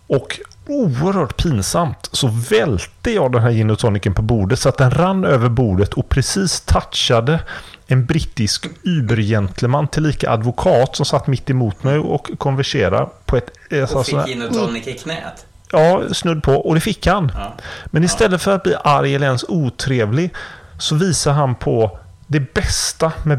Och oerhört pinsamt så välte jag den här gin och tonicen på bordet så att den rann över bordet och precis touchade en brittisk übergentleman tillika advokat som satt mitt emot mig och konverserade på ett... eh, Och så- fick gin och tonic i knät. Ja, snudd på. Och det fick han. Ja. Men istället för att bli arg eller ens otrevlig så visar han på det bästa med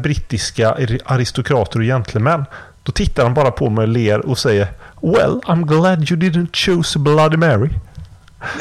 brittiska aristokrater och gentlemän. Då tittar han bara på mig och ler och säger Well, I'm glad you didn't choose Bloody Mary.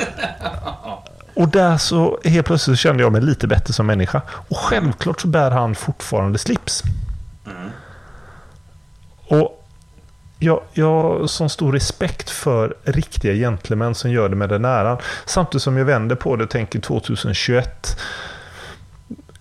och där så helt plötsligt kände jag mig lite bättre som människa. Och självklart så bär han fortfarande slips. Och jag, jag har sån stor respekt för riktiga gentlemän som gör det med den äran. Samtidigt som jag vänder på det och tänker 2021.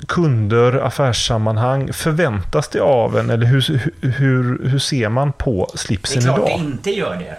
Kunder, affärssammanhang, förväntas det av en? Eller hur, hur, hur ser man på slipsen idag? Det är klart idag? det inte gör det.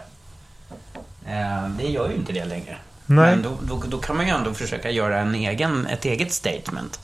Eh, det gör ju inte det längre. Nej. Men då, då, då, kan man ju ändå försöka göra en egen, ett eget statement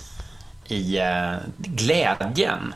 i eh, glädjen.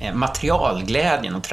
Eh, materialglädjen och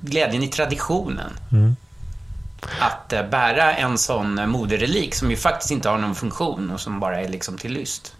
glädjen i traditionen. Mm. Att eh, bära en sån moderelik som ju faktiskt inte har någon funktion och som bara är liksom till lyst.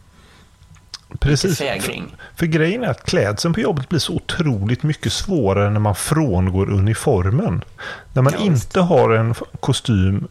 Precis. För, för grejen är att klädseln på jobbet blir så otroligt mycket svårare när man frångår uniformen. När man ja, inte har en kostym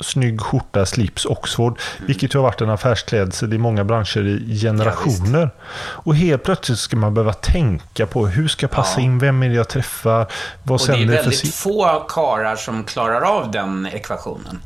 snygg skjorta, slips, Oxford. Mm. Vilket ju har varit en affärsklädsel i många branscher i generationer. Ja, och helt plötsligt ska man behöva tänka på hur ska jag passa ja. in, vem är det jag träffar, vad Och det är väldigt för... få karar som klarar av den ekvationen.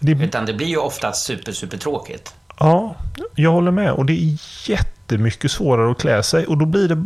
Det... Utan det blir ju ofta super, super tråkigt. Ja, jag håller med. Och det är jättemycket svårare att klä sig. Och då blir det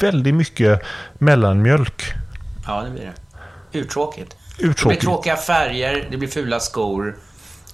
väldigt mycket mellanmjölk. Ja, det blir det. Urtråkigt. Uttråkigt. Det blir tråkiga färger, det blir fula skor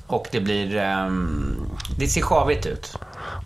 och det blir... Um, det ser sjavigt ut.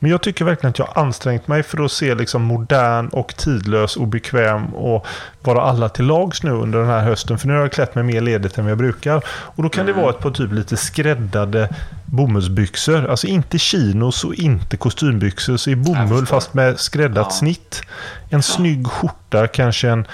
Men jag tycker verkligen att jag har ansträngt mig för att se liksom modern och tidlös och bekväm och vara alla till lags nu under den här hösten. För nu har jag klätt mig mer ledigt än jag brukar. Och då kan mm. det vara ett par typ lite skräddade bomullsbyxor. Alltså inte chinos och inte kostymbyxor. Så i bomull fast med skräddat ja. snitt. En ja. snygg skjorta, kanske en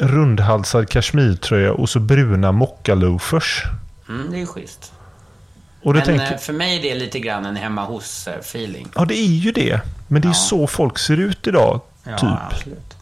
rundhalsad kashmirtröja och så bruna mockaloafers. Mm, det är schysst. Och Men tänker... Eh, för mig är det lite grann en hemma hos-feeling. Ja, det är ju det. Men det är ja. så folk ser ut idag, ja, typ. Absolut.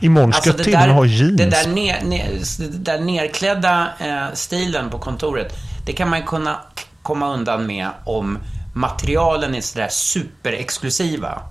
Imorgon ska alltså, till och med ha jeans. Det där, ner, ner, det där nerklädda eh, stilen på kontoret, det kan man kunna komma undan med om materialen är sådär superexklusiva.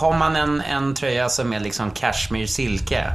Har man en, en tröja som är liksom cashmere silke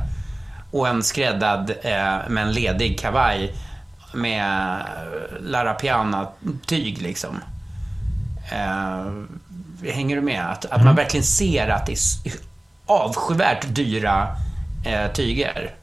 och en skräddad eh, med en ledig kavaj med Lara Piana-tyg liksom. Eh, hänger du med? Att, att man mm. verkligen ser att det är avskyvärt dyra eh, tyger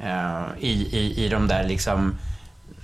eh, i, i, i de där liksom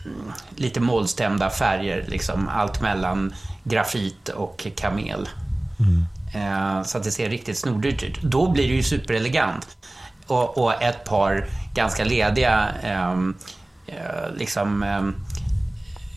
mm, lite målstämda färger, liksom allt mellan grafit och kamel. Mm. Eh, så att det ser riktigt snordyrt ut. Då blir det ju superelegant. Och, och ett par ganska lediga, ehm, eh, liksom eh,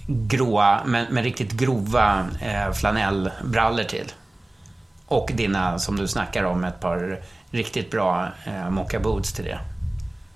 gråa, men, men, riktigt grova eh, flanellbrallor till. Och dina, som du snackar om, ett par riktigt bra eh, mocka boots till det.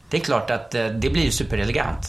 Det är klart att eh, det blir superelegant.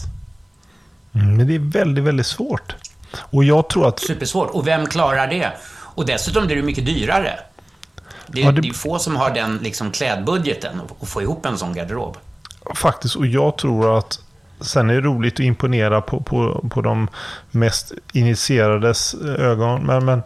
Mm, men det är väldigt, väldigt svårt. Och jag tror att... Supersvårt. Och vem klarar det? Och dessutom blir det mycket dyrare. Det är, ja, det... det är få som har den liksom, klädbudgeten och få ihop en sån garderob. Faktiskt, och jag tror att Sen är det roligt att imponera på, på, på de mest initierades ögon. Men, men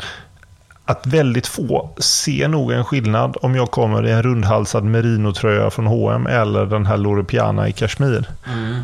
att väldigt få ser nog en skillnad om jag kommer i en rundhalsad merinotröja från H&M eller den här Lore Piana i kashmir. Mm.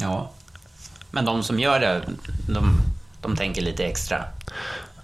Ja, men de som gör det, de, de tänker lite extra.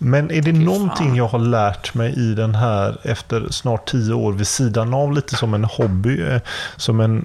Men är det Fy någonting fan. jag har lärt mig i den här efter snart tio år vid sidan av lite som en hobby, eh, som en,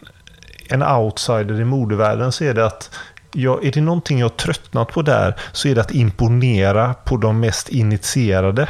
en outsider i modevärlden så är det att jag, är det någonting jag tröttnat på där så är det att imponera på de mest initierade.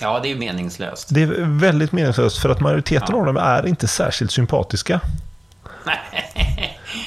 Ja, det är meningslöst. Det är väldigt meningslöst för att majoriteten ja. av dem är inte särskilt sympatiska.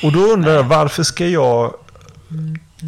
Och då undrar jag varför ska jag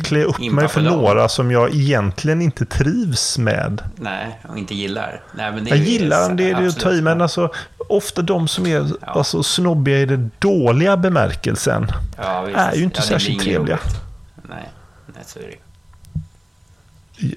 klä upp mig för några som jag egentligen inte trivs med. Nej, och inte gillar. Nej, men det jag gillar dem, det är det att ta i, men alltså, ofta de som är ja. alltså, snobbiga i den dåliga bemärkelsen ja, är ju inte ja, särskilt trevliga. Nej, nej, så är det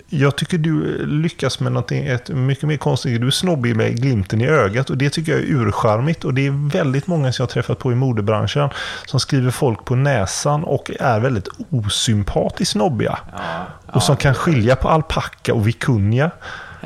jag tycker du lyckas med någonting ett mycket mer konstigt. Du är snobbig med glimten i ögat och det tycker jag är urcharmigt. Och det är väldigt många som jag har träffat på i modebranschen som skriver folk på näsan och är väldigt osympatiskt snobbiga. Ja, ja, och som kan skilja på alpacka och vikunja.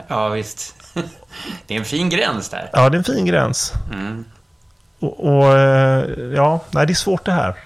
Ja, visst. Det är en fin gräns där. Ja, det är en fin gräns. Mm. Och, och, eh, ja, nej, det är svårt det här.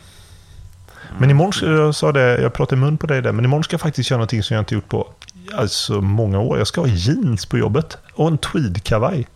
Men imorgon, jag sa det, jag pratade i mun på dig där, men imorgon ska jag faktiskt göra någonting som jag inte gjort på alltså, många år. Jag ska ha jeans på jobbet och en tweedkavaj.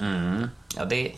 Mm. Ja, det,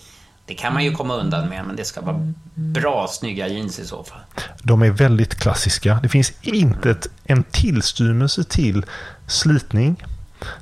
Det kan man ju komma undan med, men det ska vara bra, snygga jeans i så fall. De är väldigt klassiska. Det finns inte ett, en tillstymmelse till slitning.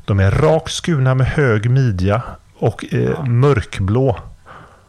De är rakt skurna med hög midja och eh, mörkblå.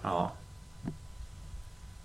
Ja.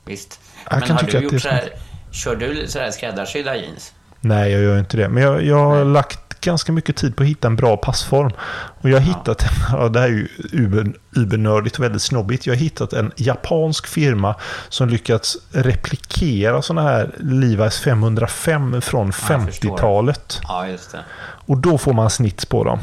Visst. Jag men har du gjort så här, kör du så här skräddarsydda jeans? Nej, jag gör inte det. Men jag, jag har lagt ganska mycket tid på att hitta en bra passform. Och jag har hittat, ja, det här är ju uber, ubernördigt och väldigt snobbigt. Jag har hittat en japansk firma som lyckats replikera sådana här Levi's 505 från jag förstår. 50-talet. Ja, just det. Och då får man snits på dem.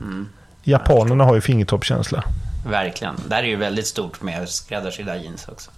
Mm. Japanerna har ju fingertoppskänsla. Verkligen. Där är ju väldigt stort med skräddarsydda jeans också.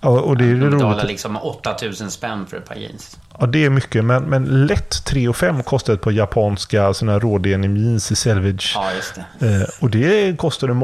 Ja, och det är De betalar roligt. liksom 8000 spänn för ett par jeans. Ja, det är mycket. Men, men lätt 3 5 kostar ett par japanska sådana här rådenim jeans i Selvage. Ja, just det. Eh, och det kostar en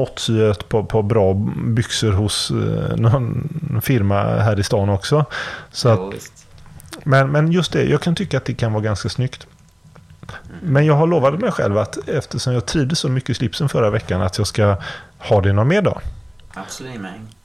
ett par, par bra byxor hos eh, någon firma här i stan också. Så att, Jo, visst. men, men just det, jag kan tycka att det kan vara ganska snyggt. Men jag har lovat mig själv att eftersom jag trivdes så mycket i slipsen förra veckan att jag ska ha det någon mer dag. Absolut. mäng.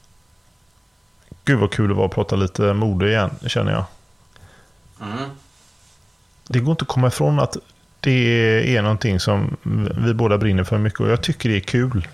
Gud vad kul det var att prata lite mode igen, känner jag. Mm. Det går inte att komma ifrån att det är någonting som vi båda brinner för mycket och jag tycker det är kul.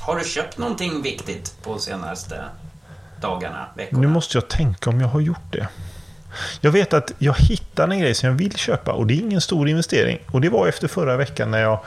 Har du köpt någonting viktigt på senaste dagarna, veckorna? Nu måste jag tänka om jag har gjort det. Jag vet att jag hittade en grej som jag vill köpa och det är ingen stor investering. Och det var efter förra veckan när jag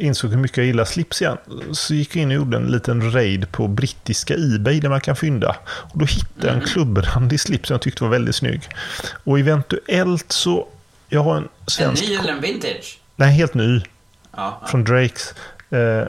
insåg hur mycket jag gillar slips igen. Så gick jag in och gjorde en liten raid på brittiska Ebay där man kan fynda. Och då hittade jag en klubbrandig slips som jag tyckte var väldigt snygg. Och eventuellt så... Jag har en En svensk... ny eller en vintage? Nej, helt ny. Ja, ja. Från Drakes. Eh,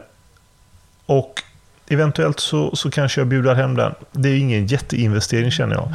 och eventuellt så, så kanske jag bjuder hem den. Det är ingen jätteinvestering känner jag.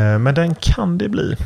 Eh, men den kan det bli.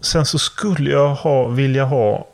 Sen så skulle jag ha, vilja ha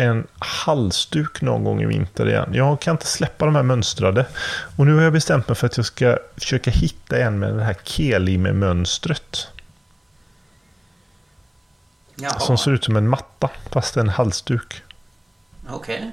en halsduk någon gång i vinter igen. Jag kan inte släppa de här mönstrade. Och nu har jag bestämt mig för att jag ska försöka hitta en med det här kelim-mönstret. Jaha, Som ser ut som en matta, fast en halsduk. okej.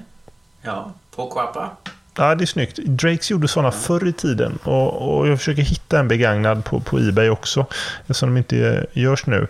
Ja, på Quappa. Ja, det är snyggt. Drakes gjorde sådana förr i tiden. Och, och jag försöker hitta en begagnad på, på Ebay också. Eftersom de inte görs nu.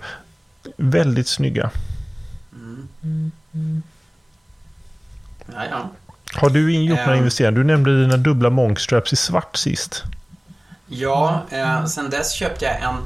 Väldigt snygga. Ja, ja. Har du gjort några Ehm. investeringar? Du nämnde dina dubbla monkstraps i svart sist. Ja, eh, sen dess köpte jag en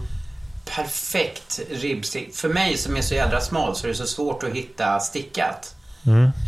perfekt ribbstick. För mig som är så jädra smal så är det så svårt att hitta stickat.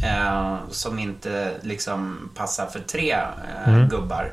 Eh, som inte liksom passar för tre eh, gubbar.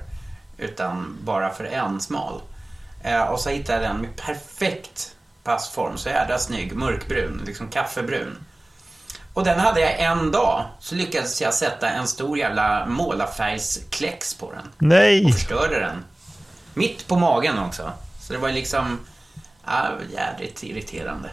Utan bara för en smal. Eh, och så hittade jag den med perfekt passform. Så jädra snygg, mörkbrun, liksom kaffebrun. Och den hade jag en dag. Så lyckades jag sätta en stor jävla målarfärgskläcks på den Nej! och förstörde den. Mitt på magen också. Så det var liksom ja, jävligt irriterande.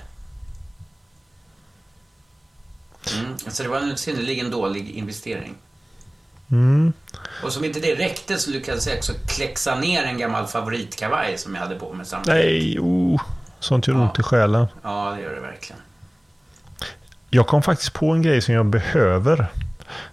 Mm, så det var en synnerligen dålig investering. Mm. Och som inte det räckte så lyckades jag också kläxa ner en gammal favoritkavaj som jag hade på mig samtidigt. Nej! Oh. Sånt gör Ja. ont i själen. Ja, det gör det verkligen. Jag kom faktiskt på en grej som jag behöver.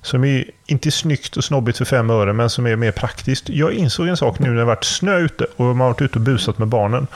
Som är inte snyggt och snobbigt för fem öre, men som är mer praktiskt. Jag insåg en sak nu när det varit snö ute och man har varit ute och busat med barnen.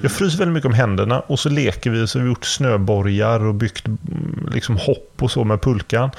Jag fryser väldigt mycket om händerna och så leker vi så har vi gjort snöborgar och byggt mm, liksom hopp och så med pulkan.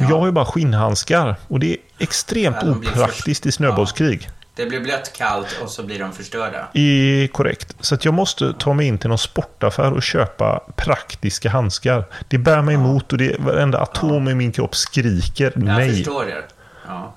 Ja. Jag har ju bara skinnhandskar och det är extremt Ja, opraktiskt i snöbollskrig. Det blir blött, kallt och så blir de förstörda. I, korrekt. Så jag måste ta mig in till någon sportaffär och köpa praktiska handskar. Det bär mig emot och det, varenda atom i min kropp skriker Jag nej. förstår det. Ja.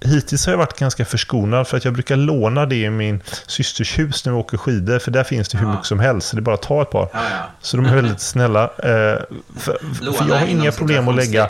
Hittills har jag varit ganska förskonad för att jag brukar låna det i min systers hus när vi åker skidor. För där finns det hur Ja. mycket som helst. Så det är bara att ta ett par. Ja, ja. Så de är väldigt snälla. Eh, för, för jag har inga problem att lägga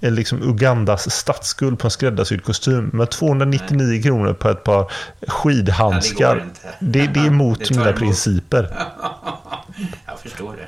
liksom Ugandas statsskuld på en skräddarsydd kostym. Men 299 kronor på ett par skidhandskar. Ja, det det, det är emot Det mina emot. principer. Jag förstår det.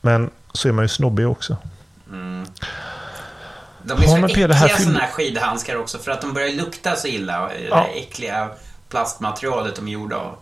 Men så är man ju snobbig också. De är så äckliga det här sådana här skidhandskar också för att de börjar lukta så illa. Det Ja. där äckliga plastmaterialet de är gjorda av.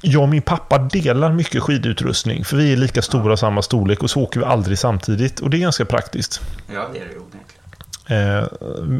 Jag och min pappa delar mycket skidutrustning. För vi är lika stora samma storlek och så åker vi aldrig samtidigt. Och det är ganska praktiskt. Ja, det är det ju onekligen. Eh,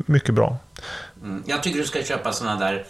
mycket bra. Mm. Jag tycker du ska köpa såna där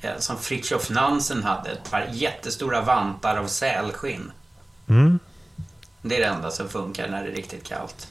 eh, som Fritiof Nansen hade. Ett par jättestora vantar av sälskinn. Mm. Det är det enda som funkar när det är riktigt kallt.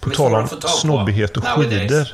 På tal om snobbighet och skidor.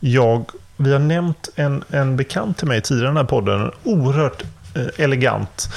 Jag, vi har nämnt en, en bekant till mig tidigare i den här podden. En oerhört elegant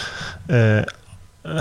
eh,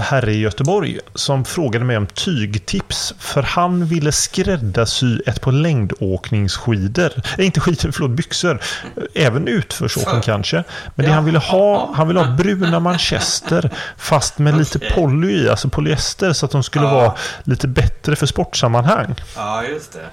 herre i Göteborg som frågade mig om tygtips. För han ville skräddarsy ett par längdåkningsskidor. Eh, inte skidor, förlåt, byxor. Eh, Även utförsåkning För- kanske. Men det han ville ha, han ville ha bruna manchester fast med lite poly i, alltså polyester så att de skulle Ja. vara lite bättre för sportsammanhang. Ja, just det.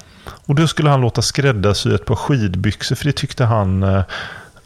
Och då skulle han låta skräddarsy ett par skidbyxor för det tyckte han...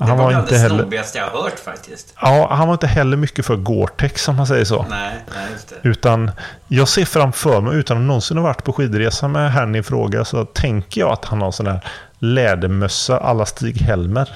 Det Han var var, inte det heller... snobbigaste jag har hört faktiskt. Ja, han var inte heller mycket för Gore-Tex om man säger så. Nej, nej just det. Utan jag ser framför mig, utan att någonsin ha varit på skidresa med herrn i fråga, så tänker jag att han har sån där lädermössa alla Stig-Helmer.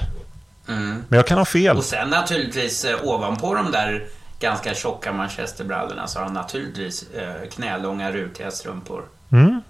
Mm. Men jag kan ha fel. Och sen naturligtvis eh, ovanpå de där ganska tjocka manchesterbrallorna så har han naturligtvis eh, knälånga rutiga strumpor. Mm.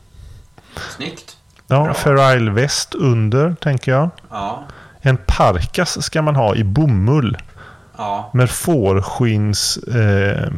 Snyggt. Ja, Bra. Ferrile-väst under, tänker jag. Ja, En parkas ska man ha i bomull ja. med fårskins eh,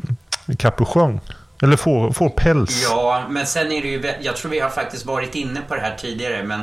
kapuschong. Eller får, fårpäls. Ja, men sen är det ju... Jag tror vi har faktiskt varit inne på det här tidigare, men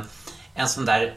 en sån där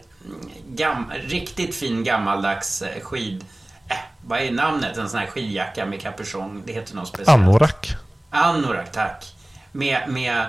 gam, riktigt fin gammaldags eh, skid... Äh, vad är namnet? En sån här skidjacka med kapuschong. Det heter något speciellt. Anorak. Anorak, tack. Med, med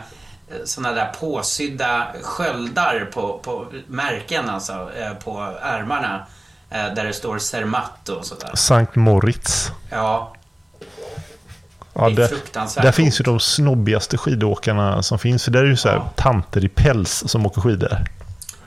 såna där påsydda sköldar på, på märken alltså, eh, på ärmarna. eh, Där det står Zermatt och sådär. Sankt Moritz. Ja, Ja, Det är där, fruktansvärt där finns ju de snobbigaste skidåkarna som finns. För där är ju så här Ja. tanter i päls som åker skidor.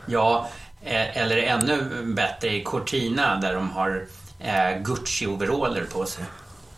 ja eh, eller ännu bättre i Cortina där de har eh, Gucci-overaller på sig.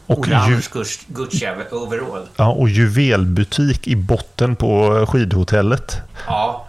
Och, Orange ju, Gucci- Gucci-overall. ja, och juvelbutik i botten på skidhotellet. Ja.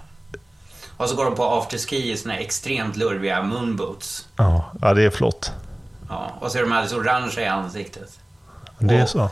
Och så går de på afterski i såna här extremt lurviga moonboots. Ja, ja det är flott. Ja, och så är de alldeles orangea i ansiktet. Det är Och- så.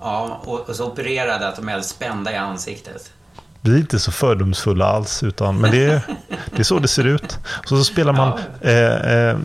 Ja, och, och så opererade att de är helt spända i ansiktet. Vi är inte så fördomsfulla alls. Utan, men det är, det är så det ser ut. Så, så spelar man eh, eh,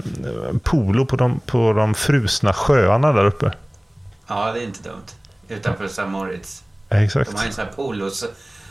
polo på de, på de frusna sjöarna där uppe. Ja, det är inte dumt. Utanför St. Moritz. Ja, exakt. De har ju en sån här pool. Och så,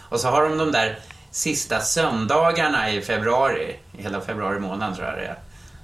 och så har de de där sista söndagarna i februari, hela februari månad tror jag det är,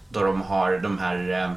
då de har de här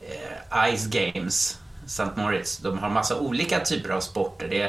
eh, Ice Games, St. Moritz. De har massa olika typer av sporter. Det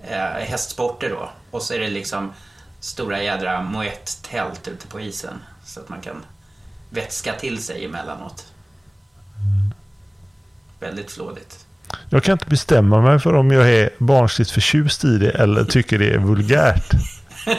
är eh, hästsporter då. Och så är det liksom stora jädra moett-tält ute på isen. Så att man kan vätska till sig emellanåt. Väldigt flådigt. Jag kan inte bestämma mig för om jag är barnsligt förtjust i det eller tycker det är vulgärt.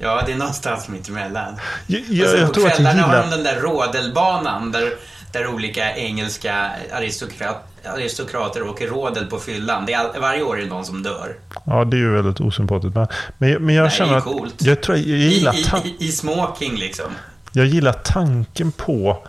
Ja, det är någonstans mitt emellan. Jag, jag, jag tror att jag har de den där rådelbanan där, där olika engelska aristokrat, aristokrater åker rådel på fyllan. Det är all, varje år är det någon som dör. Ja, det är ju väldigt osympatiskt. Men, men, men jag Nej, känner det är att... coolt. Jag, tror, jag, gillar i, i, I smoking liksom. jag gillar tanken på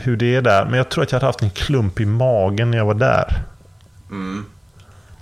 hur det är där. Men jag tror att jag hade haft en klump i magen när jag var där. Mm.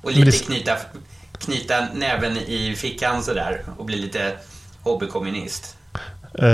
Och lite det- knyta, knyta näven i fickan sådär och bli lite hobbykommunist Eh,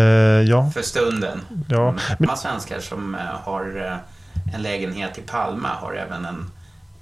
ja, för stunden. ja. Mm. Men, Många svenskar som eh, har eh, en lägenhet i Palma har även en,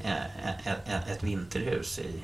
eh, ett, ett, ett vinterhus i,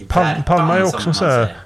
i Pal- Palma är också så här-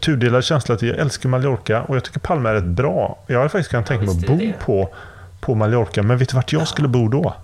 tudelad känsla att jag älskar Mallorca och jag tycker Palma är rätt bra. Jag hade faktiskt kunnat tänka mig att bo det. på, på Mallorca. Men vet du vart jag skulle bo då?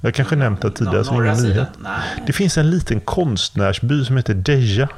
Jag kanske nämnt det tidigare som ingen sidan? nyhet. Det finns en liten konstnärsby som heter Deja.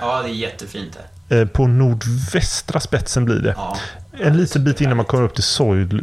Ja, det är jättefint där. Eh, På nordvästra spetsen blir det. Ja. En liten bit innan man kommer upp till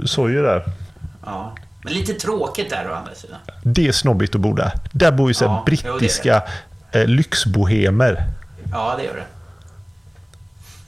Soje där. Ja. Men lite tråkigt där å andra sidan. Det är snobbigt att bo där. Där bor ju så Ja, jo, brittiska eh, lyxbohemer. Ja, det gör det.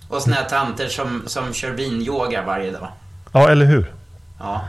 Och såna här tanter som, som kör vinyoga varje dag. Ja, eller hur? Ja.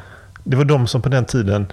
Det var de som på den tiden,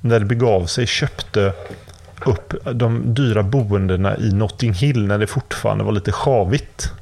när det begav sig, köpte upp de dyra boendena i Notting Hill när det fortfarande var lite sjavigt.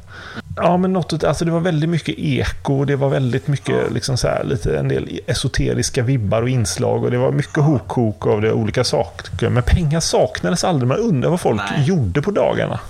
Ja, men något, alltså det var väldigt mycket eko, det var väldigt mycket, liksom så här, lite, en del esoteriska vibbar och inslag och det var mycket hok av det olika saker. Men pengar saknades aldrig, man undrar vad folk Nej. gjorde på dagarna.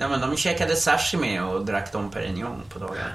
ja men de käkade sashimi och drack Dom Perignon på dagarna.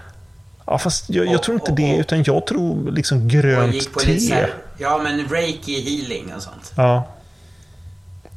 Ja, fast jag, jag Och- tror inte och- det, utan jag tror liksom grönt gick på te. här, ja men reiki healing och sånt. Ja.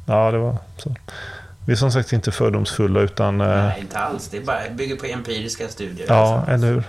Ja, det var så. Vi är som sagt inte fördomsfulla, utan... eh, Nej, inte alls. Det är bara, bygger på empiriska studier. Ja, alltså. eller hur?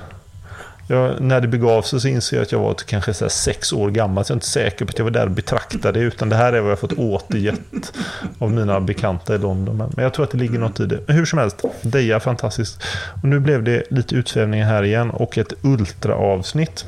Jag, när det begav sig så inser jag att jag var kanske så sex år gammal. Så jag är inte säker på att jag var där och betraktade det. Utan det här är vad jag fått återgett av mina bekanta i London. Men, jag tror att det ligger något i det. Men hur som helst, Deja fantastiskt. Och nu blev det lite utsvävningar här igen och ett ultraavsnitt.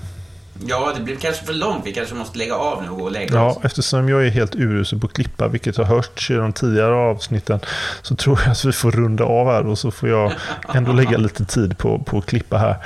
Ja, det blir kanske för långt. Vi kanske måste lägga av nu och gå och lägga Ja, oss. eftersom jag är helt urusel på att klippa, vilket har hörts i de tidigare avsnitten, så tror jag att vi får runda av här och så får jag ändå lägga lite tid på, på att klippa här.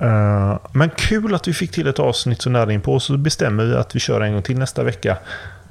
Eh, men kul att vi fick till ett avsnitt så nära in på så bestämmer vi att vi kör en gång till nästa vecka.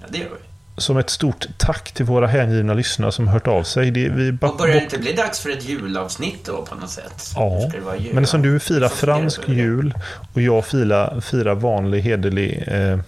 Ja, det gör vi. Som ett stort tack till våra hängivna lyssnare som hört av sig. Det, vi Och börjar det inte bli dags för ett julavsnitt då på något sätt? Ja, men som du firar fransk jul och jag firar, firar vanlig hederlig eh, eh,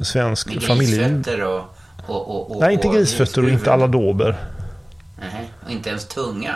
svensk Med familjejul. grisfötter och, och, och, och... Nej, inte grisfötter och inte alla dober. Nej, och inte ens tunga.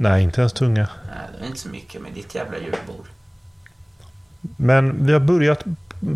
Nej, inte ens tunga. Nej, det är inte så mycket med ditt jävla julbord. Men vi har börjat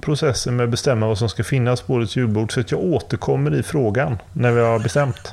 processen med att bestämma vad som ska finnas på årets julbord. Så att jag återkommer i frågan när vi har bestämt.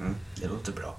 Mm, det låter bra.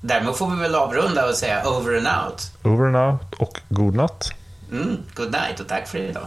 Därmed får vi väl avrunda och säga over and out. Over and out och god natt. Mm, good night och tack för idag.